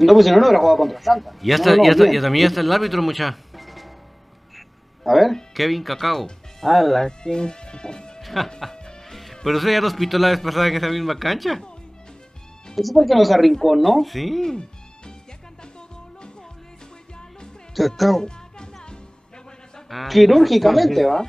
No, pues si no, no hubiera jugado contra Santa. Y, hasta, no, y, hasta- y también ya está el árbitro, mucha. A ver, Kevin Cacao. Ah, la que. Pero eso ya nos pitó la vez pasada en esa misma cancha. eso porque nos arrinconó. Sí. Cacao. Ah, Quirúrgicamente, ¿va?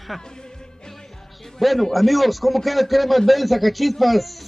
Bueno, amigos, ¿cómo queda Cremas Bell, Sacachispas?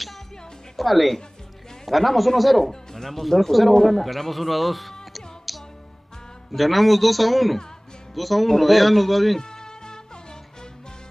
Vale. Ganamos 1-0. Ganamos, Dos Pues era uno uno. gana. ganamos 1 a 2. Ganamos 2 a 1. 2 a 1, Por ya dos. nos va bien.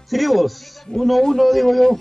Sí, vos. 1-1, digo yo.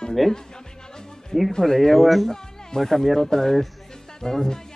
Muy bien. Híjole, ya voy a, voy a cambiar otra vez. Vamos a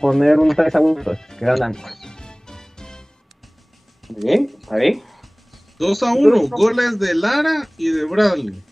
poner un 3 a 1. Que ganan. Muy bien, está bien. 2 a 1, goles de Lara y de Bradley.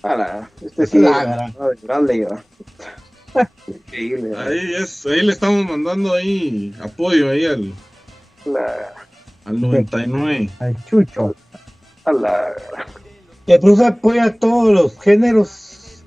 Para, este sí. Lara. de Bradley. Increíble. ¿va? Ahí es, ahí le estamos mandando ahí apoyo ahí al, La, al 99. Al Chucho. a la, El profe apoya a todos los géneros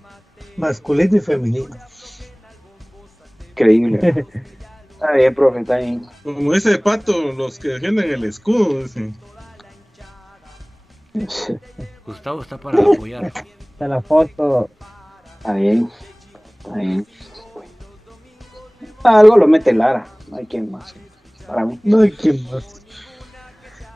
masculino y femenino. Increíble. Está bien, profe, está bien. Como ese pato, los que defienden el escudo. dice. Gustavo está para apoyar. Está la foto. Está bien. Está bien. Algo lo mete Lara. No hay quien más. Para mí. No hay quien más.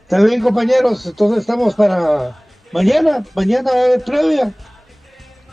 Está bien, compañeros. Entonces estamos para mañana. Mañana va a haber previa.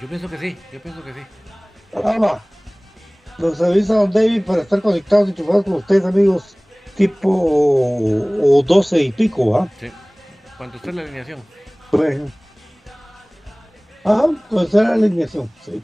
Yo pienso que sí, yo pienso que sí. Ah, va. Nos avisa Don David para estar conectados y enchufados con ustedes, amigos. Tipo o 12 y pico, ¿ah? Sí. ¿Cuánto está la alineación? Bueno. Ajá, pues era la alineación, sí.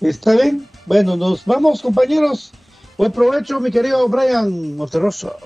Está bien. Bueno, nos vamos, compañeros. Buen provecho, mi querido Brian Monterroso.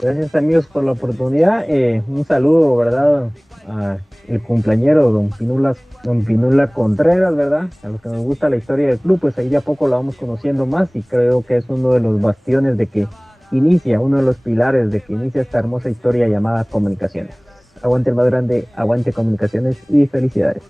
Gracias amigos por la oportunidad. Eh, un saludo, ¿verdad? A el cumpleañero don Pinula, don Pinula Contreras, ¿verdad? A los que nos gusta la historia del club, pues ahí de a poco la vamos conociendo más y creo que es uno de los bastiones de que inicia, uno de los pilares de que inicia esta hermosa historia llamada comunicaciones. Aguante el más grande, aguante comunicaciones y felicidades.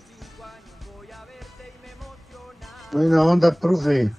Buena onda, profe.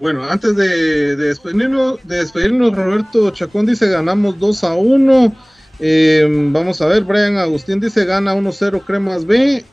Bueno, antes de, despedirnos, de despedirnos, Roberto Chacón dice ganamos 2 a 1. Eh, vamos a ver, Brian Agustín dice gana 1-0 Cremas B.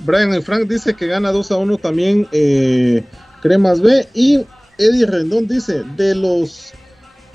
Brian y Frank dice que gana 2 a 1 también eh, Cremas B. Y Eddie Rendón dice de los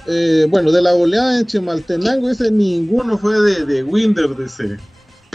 eh, bueno, de la goleada en Chimaltenango, ese ninguno fue de, de Winder, dice.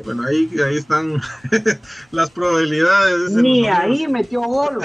Bueno, ahí, ahí están las probabilidades. Ni ahí metió gol.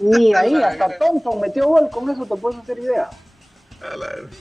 Ni ahí, hasta Thompson metió gol. Con eso te puedes hacer idea.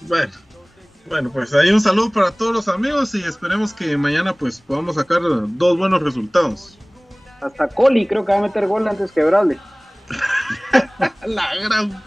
Bueno, bueno, pues ahí un saludo para todos los amigos y esperemos que mañana pues podamos sacar dos buenos resultados. Hasta Coli creo que va a meter gol antes que Bradley. la gran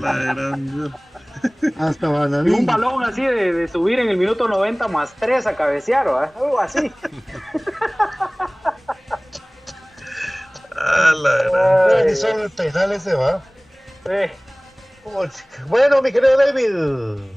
La gran hasta Un balón así de, subir en el minuto 90 más 3 a cabecear, ¿o? Algo así. ah, la gran. Son el penal ese, va. Bueno, mi querido David.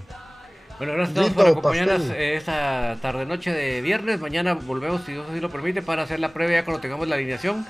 Bueno, gracias a todos por acompañarnos esta tarde-noche de viernes. Mañana volvemos, si Dios así lo permite, para hacer la previa cuando tengamos la alineación.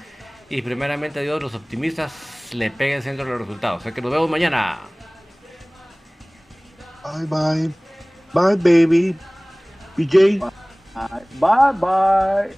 Y primeramente, a Dios, los optimistas le peguen centro de los resultados. O sea que nos vemos mañana. Bye bye. Bye baby. BJ. Bye bye.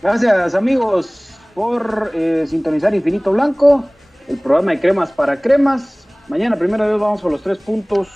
Gracias amigos por eh, sintonizar Infinito Blanco, el programa de cremas para cremas. Mañana primero vez vamos por los tres puntos.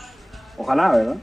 Ojalá, ¿verdad?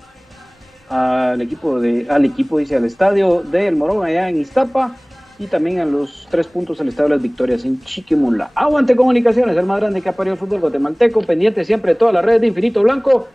Al equipo de, al equipo dice al estadio del Morón allá en Iztapa y también a los tres puntos al estadio de las victorias en Chiquimula. Aguante comunicaciones, el más grande que ha parido el fútbol guatemalteco, pendiente siempre de todas las redes de Infinito Blanco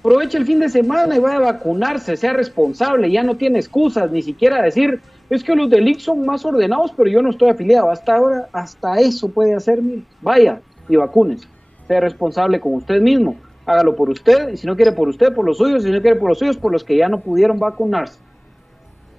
aproveche el fin de semana y vaya a vacunarse, sea responsable, ya no tiene excusas, ni siquiera decir, es que los del son más ordenados, pero yo no estoy afiliado. Hasta ahora, hasta eso puede hacer, vaya y vacúnese, sea responsable con usted mismo, hágalo por usted, y si no quiere por usted, por los suyos, si no quiere por los suyos, por los que ya no pudieron vacunarse.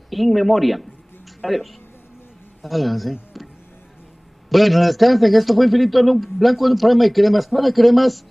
In memoria. Adiós. Ah. Bueno, descansen, esto fue Infinito en un Blanco en un programa de cremas para cremas.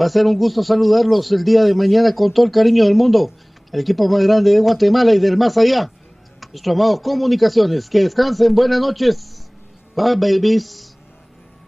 Va a ser un gusto saludarlos el día de mañana con todo el cariño del mundo. El equipo más grande de Guatemala y del más allá. Nuestro amado Comunicaciones. Que descansen. Buenas noches. Bye, babies.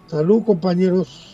Salud, compañeros.